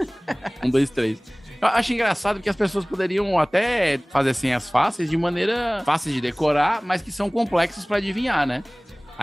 Um, dois, três. Eu acho engraçado que as pessoas poderiam até fazer senhas fáceis de maneira fácil de decorar, mas que são complexas para adivinhar, né?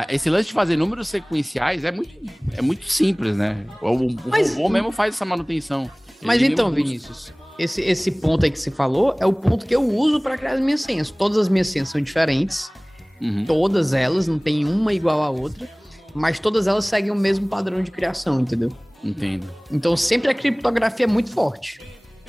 Esse lance de fazer números sequenciais é muito, é muito simples, né? O, o Mas- robô mesmo faz essa manutenção. Ele Mas então. Vinícius, esse, esse ponto aí que você falou é o ponto que eu uso para criar as minhas senhas. Todas as minhas senhas são diferentes. Uhum. Todas elas, não tem uma igual à outra. Mas todas elas seguem o mesmo padrão de criação, entendeu? Entendo. Então sempre a criptografia é muito forte.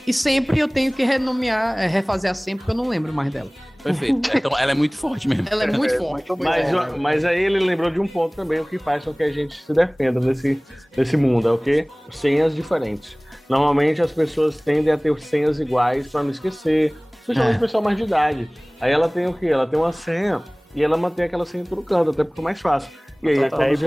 E sempre eu tenho que renomear, é, refazer a senha porque eu não lembro mais dela. Perfeito. Então ela é muito forte mesmo. Ela é muito forte. muito Mas, forte. mas aí ele lembrou de um ponto também, o que faz com que a gente se defenda nesse, nesse mundo, é o quê? Senhas diferentes. Normalmente as pessoas tendem a ter senhas iguais para não esquecer, Especialmente É. o pessoal mais de idade. Aí ela tem o quê? Ela tem uma senha e ela mantém aquela senha trocando, até porque é mais fácil. E aí, Total. quando os Por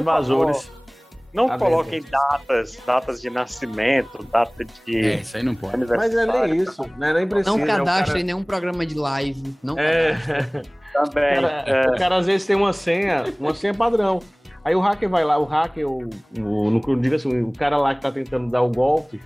invasores. favor, Não Aberto. coloquem datas, datas de nascimento, data de. É, isso aí não pode. Mas é nem isso, né? Nem precisa. Não é o cadastre cara- em nenhum programa de live. Não É. Também. O cara, é. o cara às vezes tem uma senha, uma senha padrão. Aí o hacker vai lá, o hacker, o, o, no digo assim, o cara lá que tá tentando dar o golpe,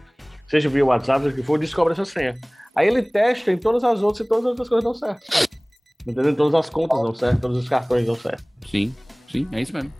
seja via WhatsApp, seja o que for, descobre essa senha. Aí ele testa em todas as outras e todas as outras coisas dão certo. Entendeu? Todas as contas dão certo, todos os cartões dão certo. Sim, sim, é isso mesmo.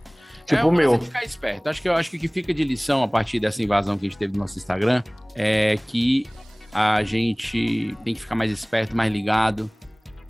Tipo é, o meu. ficar esperto. Acho que eu acho que o que fica de lição a partir dessa invasão que a gente teve no nosso Instagram é que a gente tem que ficar mais esperto, mais ligado.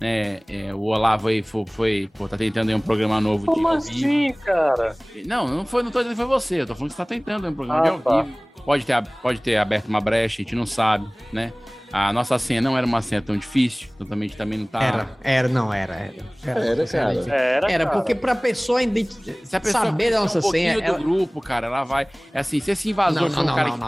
Né? É, o Olavo aí foi, foi pô, tá tentando aí um programa novo de Como ao vivo. assim, cara? Não, não foi, não tô dizendo que foi você, eu tô falando que você tá tentando um programa de Ah, ao tá. vivo. Pode ter, pode ter aberto uma brecha, a gente não sabe, né? A nossa senha não era uma senha tão difícil, então também a gente também não tá. Era, era, não, era, era. Era, cara. Era, Era, cara. porque pra pessoa identi- Se a pessoa saber da nossa um senha, do ela- grupo, cara, ela vai. É assim, se esse invasor Não, for não, um não, cara não, que não,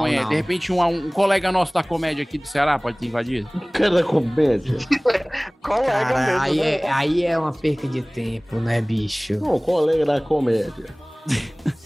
conhece, não. de repente um, um colega nosso da comédia aqui do Ceará pode ter invadido. Cara da comédia. Colega Cara, mesmo, aí né? é, aí é uma perca de tempo, né, bicho? Não, colega da comédia.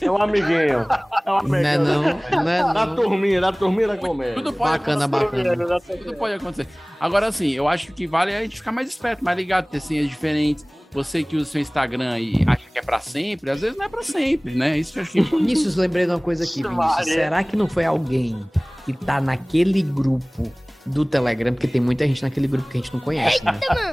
É um amiguinho. É um amiguinho. Não é não, não é não. turminha, da turminha da comédia. Tudo pode Bacana, acontecer. bacana. Tudo pode acontecer. Agora, assim, eu acho que o que vale é a gente ficar mais esperto, mais ligado, ter senhas diferentes. Você que usa seu Instagram e acha que é pra sempre, às vezes não é pra sempre, né? Isso eu acho que. Vinícius, lembrei de uma coisa aqui, Vinícius. Será que não foi alguém que tá naquele grupo do Telegram? Porque tem muita gente naquele grupo que a gente não conhece, né?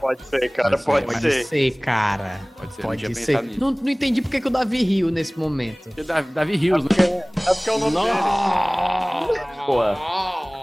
Pode ser, cara, Pode pode, ser, Pode ser. cara. Pode ser, Pode ser. Não, não entendi porque que o Davi riu nesse momento. Porque Davi, Davi Rios, né? É porque é o nome dele. Boa.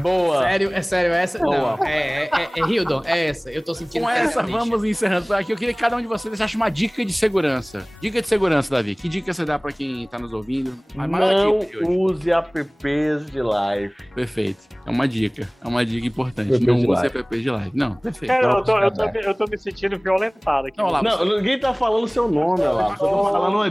Boa. Sério, é sério, essa? Boa. Não, é, é, é, é Hildon, é essa. Eu tô sentindo Com essa, deixa. vamos encerrando por aqui. Eu queria que cada um de vocês deixasse uma dica de segurança. Dica de segurança, Davi. Que dica você dá pra quem tá nos ouvindo? Não dica use apps de live. Perfeito. É uma dica. É uma dica importante. App não use live. app de live. Não, perfeito. Cara, eu tô, eu, tô, me- eu tô me sentindo violentado aqui. Não, lá, Não, ninguém tá falando seu nome, lá. Só tô falando uma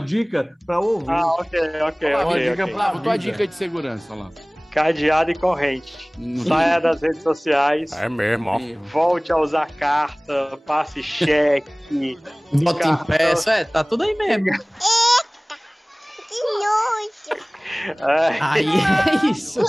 dica pra ouvir. Ah, ok, ok, Olavo, ok. dica ok. pra- Olavo, tua dica de segurança, Olavo. Cadeado e corrente. Saia das redes sociais. É mesmo, ó. Volte a usar carta, passe cheque. Bota cartão. impresso, é, tá tudo aí mesmo. É, Aí é isso.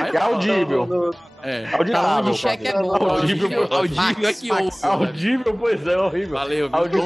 Aí, É audível. no- É. Falando Auditável. de cheque é bom. Audível, Audível é que Fax, ouça. Audível, pois é, horrível. Valeu, viu?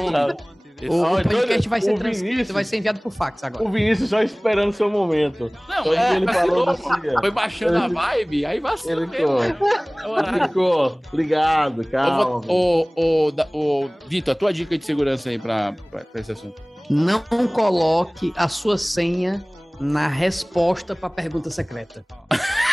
Auditável. Esse- O, Olha, podcast vai ser o transcrito, Vinícius- vai ser enviado por fax agora. O Vinícius só esperando seu momento. Não, Quando é, ele vacilou, falou pô. assim. Foi baixando a vibe, aí vacilou Ele ficou. É o horário. Ficou ligado, calma. Ô, ô, da- ô, Vitor, a tua dica de segurança aí pra, pra, pra esse assunto. Não coloque a sua senha na resposta pra pergunta secreta.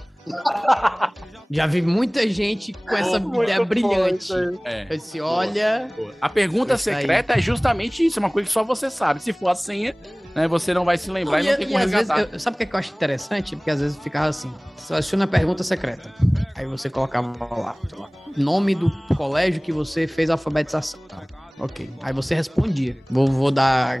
Já vi muita gente com essa ideia brilhante. É. Eu disse, olha, A pergunta Isso aí. secreta é justamente isso, é uma coisa que só você sabe. Se for a senha, né, você não vai se lembrar e, não tem como às vezes, resgatar. eu- sabe o que, é que eu acho interessante? Porque às vezes ficava assim, seleciona a pergunta secreta. Aí você colocava lá, lá, nome do colégio que você fez a alfabetização. Tá, Ok. Aí você respondia. Vou, vou dar,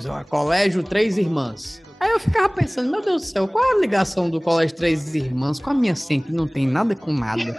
sei lá, colégio Três Irmãs. Aí eu ficava pensando, meu Deus do céu, qual é a ligação do Colégio Três Irmãs com a minha senha, que não tem nada com nada?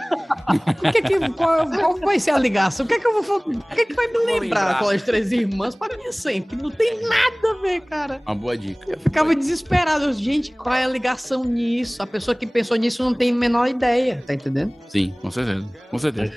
O que que, qual, qual vai ser a ligação? O que é que eu vou fazer? O que é que vai me lembrar, lembrar. Colégio Três Irmãs pra minha senha? Que não tem nada a ver, cara. Uma boa dica. Eu ficava desesperado. Gente, qual é a ligação nisso? A pessoa que pensou nisso não tem a menor ideia, tá entendendo? Sim, com certeza. Com certeza.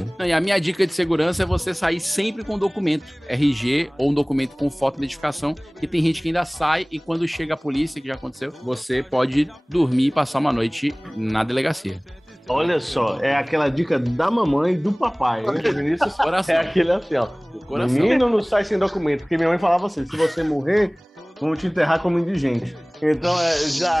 Não, e a minha dica de segurança é você sair sempre com documento RG ou um documento com foto de identificação, que tem gente que ainda sai e quando chega a polícia, que já aconteceu, você pode dormir e passar uma noite na delegacia. Olha só, é aquela dica da mamãe e do papai. Vinícius Coração. é aquele assim, ó. coração. Menino não sai sem documento, porque minha mãe falava assim: se você morrer, vamos te enterrar como indigente. Então é, já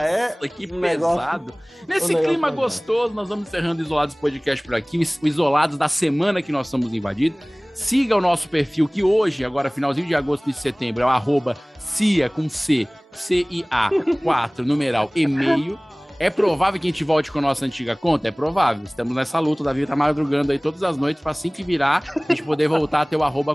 é. Nossa, que um negócio- pesado. Nesse um negócio clima gostoso, nós vamos encerrando o Isolados Podcast por aqui. O Isolados da semana que nós estamos invadidos. Siga o nosso perfil, que hoje, agora finalzinho de agosto e de setembro, é o arroba CIA com C, CIA 4, numeral, e-mail. É provável que a gente volte com a nossa antiga conta? É provável. Estamos nessa luta. O Davi tá madrugando aí todas as noites para assim que virar, a gente poder voltar a ter o arroba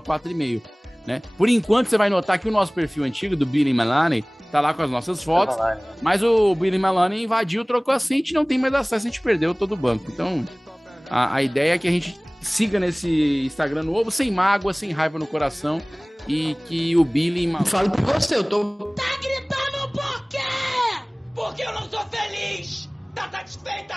4,5. Né? Por enquanto, você vai notar que o nosso perfil antigo do Billy Malani tá lá com as nossas fotos. Mas o Billy Maloney invadiu, trocou a senha, a gente não tem mais acesso, a gente perdeu todo o banco. Então, A, a ideia é que a gente siga nesse Instagram novo, sem mágoa, sem raiva no coração. E que o Billy. Fala por você, eu tô.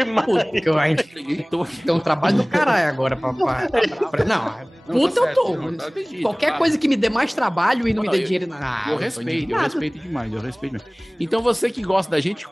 Agora? Puta, que eu ainda tem um trabalho do caralho agora pra. pra- pra- Não, puta eu tô. Tá Qualquer coisa que me dê mais trabalho e não me dê eu- dinheiro na. Ah, eu tô respeito, eu respeito demais, eu respeito demais. Então você que gosta da gente,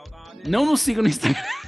não nos siga no Instagram.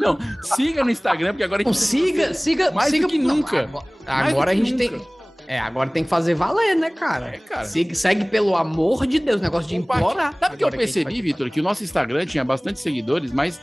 Não, siga no Instagram, porque agora a Não, gente siga, siga, mais siga do que não, nunca. agora- a gente nunca. tem. É, agora tem que fazer valer, né, cara? É, cara. Segue, segue pelo amor de Deus, negócio de implorar. Sabe o que eu percebi, Vitor? Que o nosso Instagram tinha bastante seguidores, mas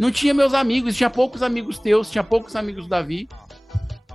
não tinha meus amigos, tinha poucos amigos teus, tinha poucos amigos do Davi.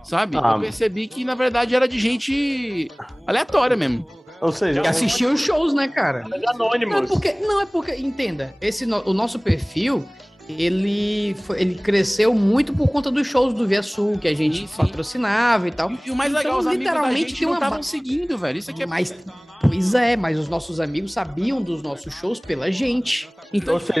Sabe? Ah, eu percebi que, na verdade, era de gente aleatória mesmo. Ou seja, Que assistiu os shows, né, cara? anônimos. Não, é porque, não, é porque, entenda, esse no- o nosso perfil, ele, foi- ele cresceu muito por conta dos shows do Via Sul, que a gente patrocinava e tal. E o mais legal, os amigos da gente não estavam seguindo, velho. Isso aqui é... Mas, pois é, mas os nossos amigos sabiam dos nossos shows pela gente. Ou seja,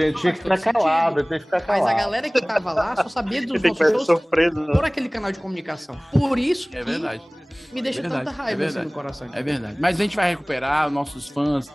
ele tinha que ficar calado, tinha que ficar Mas calado. a galera que tava lá só sabia dos Tem nossos shows né? por aquele canal de comunicação. Por isso É que verdade. me deixa É verdade, tanta é raiva assim verdade. no coração. É verdade. Mas a gente vai recuperar, nossos fãs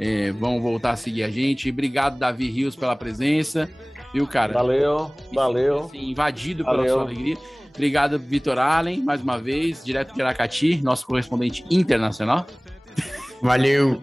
eh, vão voltar a seguir a gente. Obrigado, Davi Rios, pela presença. Viu, cara? Valeu, valeu. Assim, invadido pela Valeu. sua alegria. Obrigado, Vitor Allen, mais uma vez, direto de Aracati, nosso correspondente internacional. Valeu.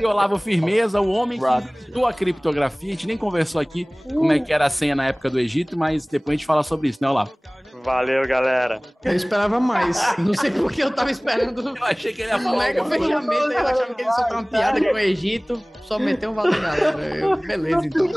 E Olavo Firmeza, o homem que do a criptografia. A gente nem conversou aqui como é que era a senha na época do Egito, mas depois a gente fala sobre isso, né, Olavo? Valeu, galera. Eu esperava mais. Não sei por que eu tava esperando. Eu achei que ele ia um falar mega fechamento. Eu achava que ele soltava uma piada com o Egito. Só meteu um valor, galera. Eu- beleza, então.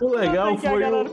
O legal foi o...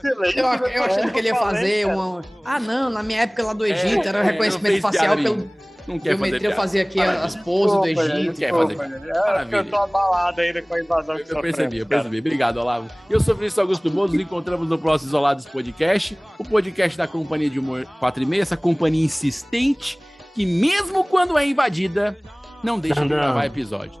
Eu, eu achando que ele ia fazer uma. Ah, não, na minha época lá do Egito, era É, reconhecimento facial pelo. Não quer fazer Biometria, eu piada. fazia aqui Maravilha. as poses do Egito. Não quer fazer piada. é, Maravilha. eu tô abalado ainda com a invasão que Eu percebi, eu percebi. Obrigado, Olavo. Eu sou Feliz Augusto Moura, nos encontramos no próximo Isolados Podcast, o podcast da Companhia de Humor 4 e meia, essa companhia insistente que mesmo quando é invadida, não deixa de Não. gravar episódio.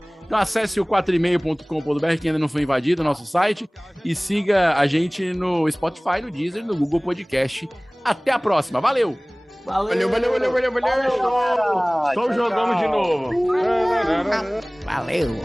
Então acesse o 4e-mail.com.br que ainda não foi invadido, nosso site, e siga a gente no Spotify, no Deezer, no Google Podcast. Até a próxima, valeu! Valeu, valeu, valeu, valeu, valeu. Só jogamos de novo. Valeu,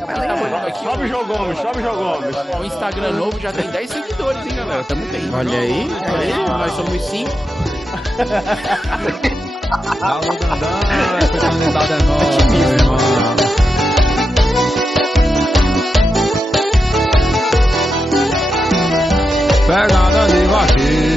Sobe o jogamos, sobe o jogamos. O Instagram novo já tem 10 seguidores, hein, galera? Tamo bem. Olha aí, olha aí, nós somos cinco. Alô, Dandão, essa candidatada é nova, irmão. Pegada de vaqueiro.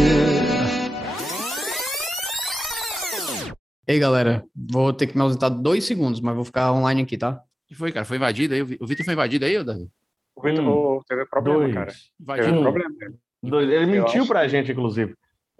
Ei, galera, vou ter que me ausentar dois segundos, mas vou ficar online aqui, tá? O que foi, cara? Foi invadido aí? O Vi- O Vitor foi invadido aí, ô Davi? O Vitor oh, teve problema, dois. cara. Invadiram, Teve Um. problema. Dois. Ele Eu mentiu pra gente, inclusive.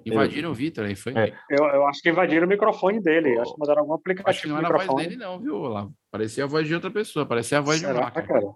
invadiram o Vitor aí, foi? É. Eu, eu acho que invadiram o microfone dele. Acho que mandaram algum Acho que aplicativo não era a voz dele, não, viu, Olavo? Parecia a voz de outra pessoa, parecia a voz de um Será, cara?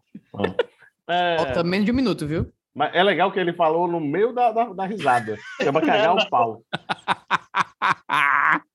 É, Falta menos de um minuto, viu? mas é legal que ele falou no meio da, da, da risada. É pra cagar o pau.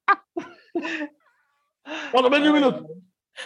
Falta menos de um minuto.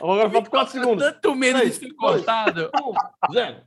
Agora falta 4 segundos. Tanto medo de ser cortado. um, zero.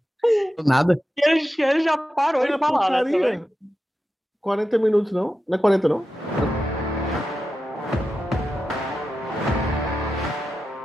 Nada. E ele, ele já parou de falar, né? putaria. também. 40 minutos, não? Não é 40, não?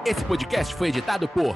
Esse podcast foi editado por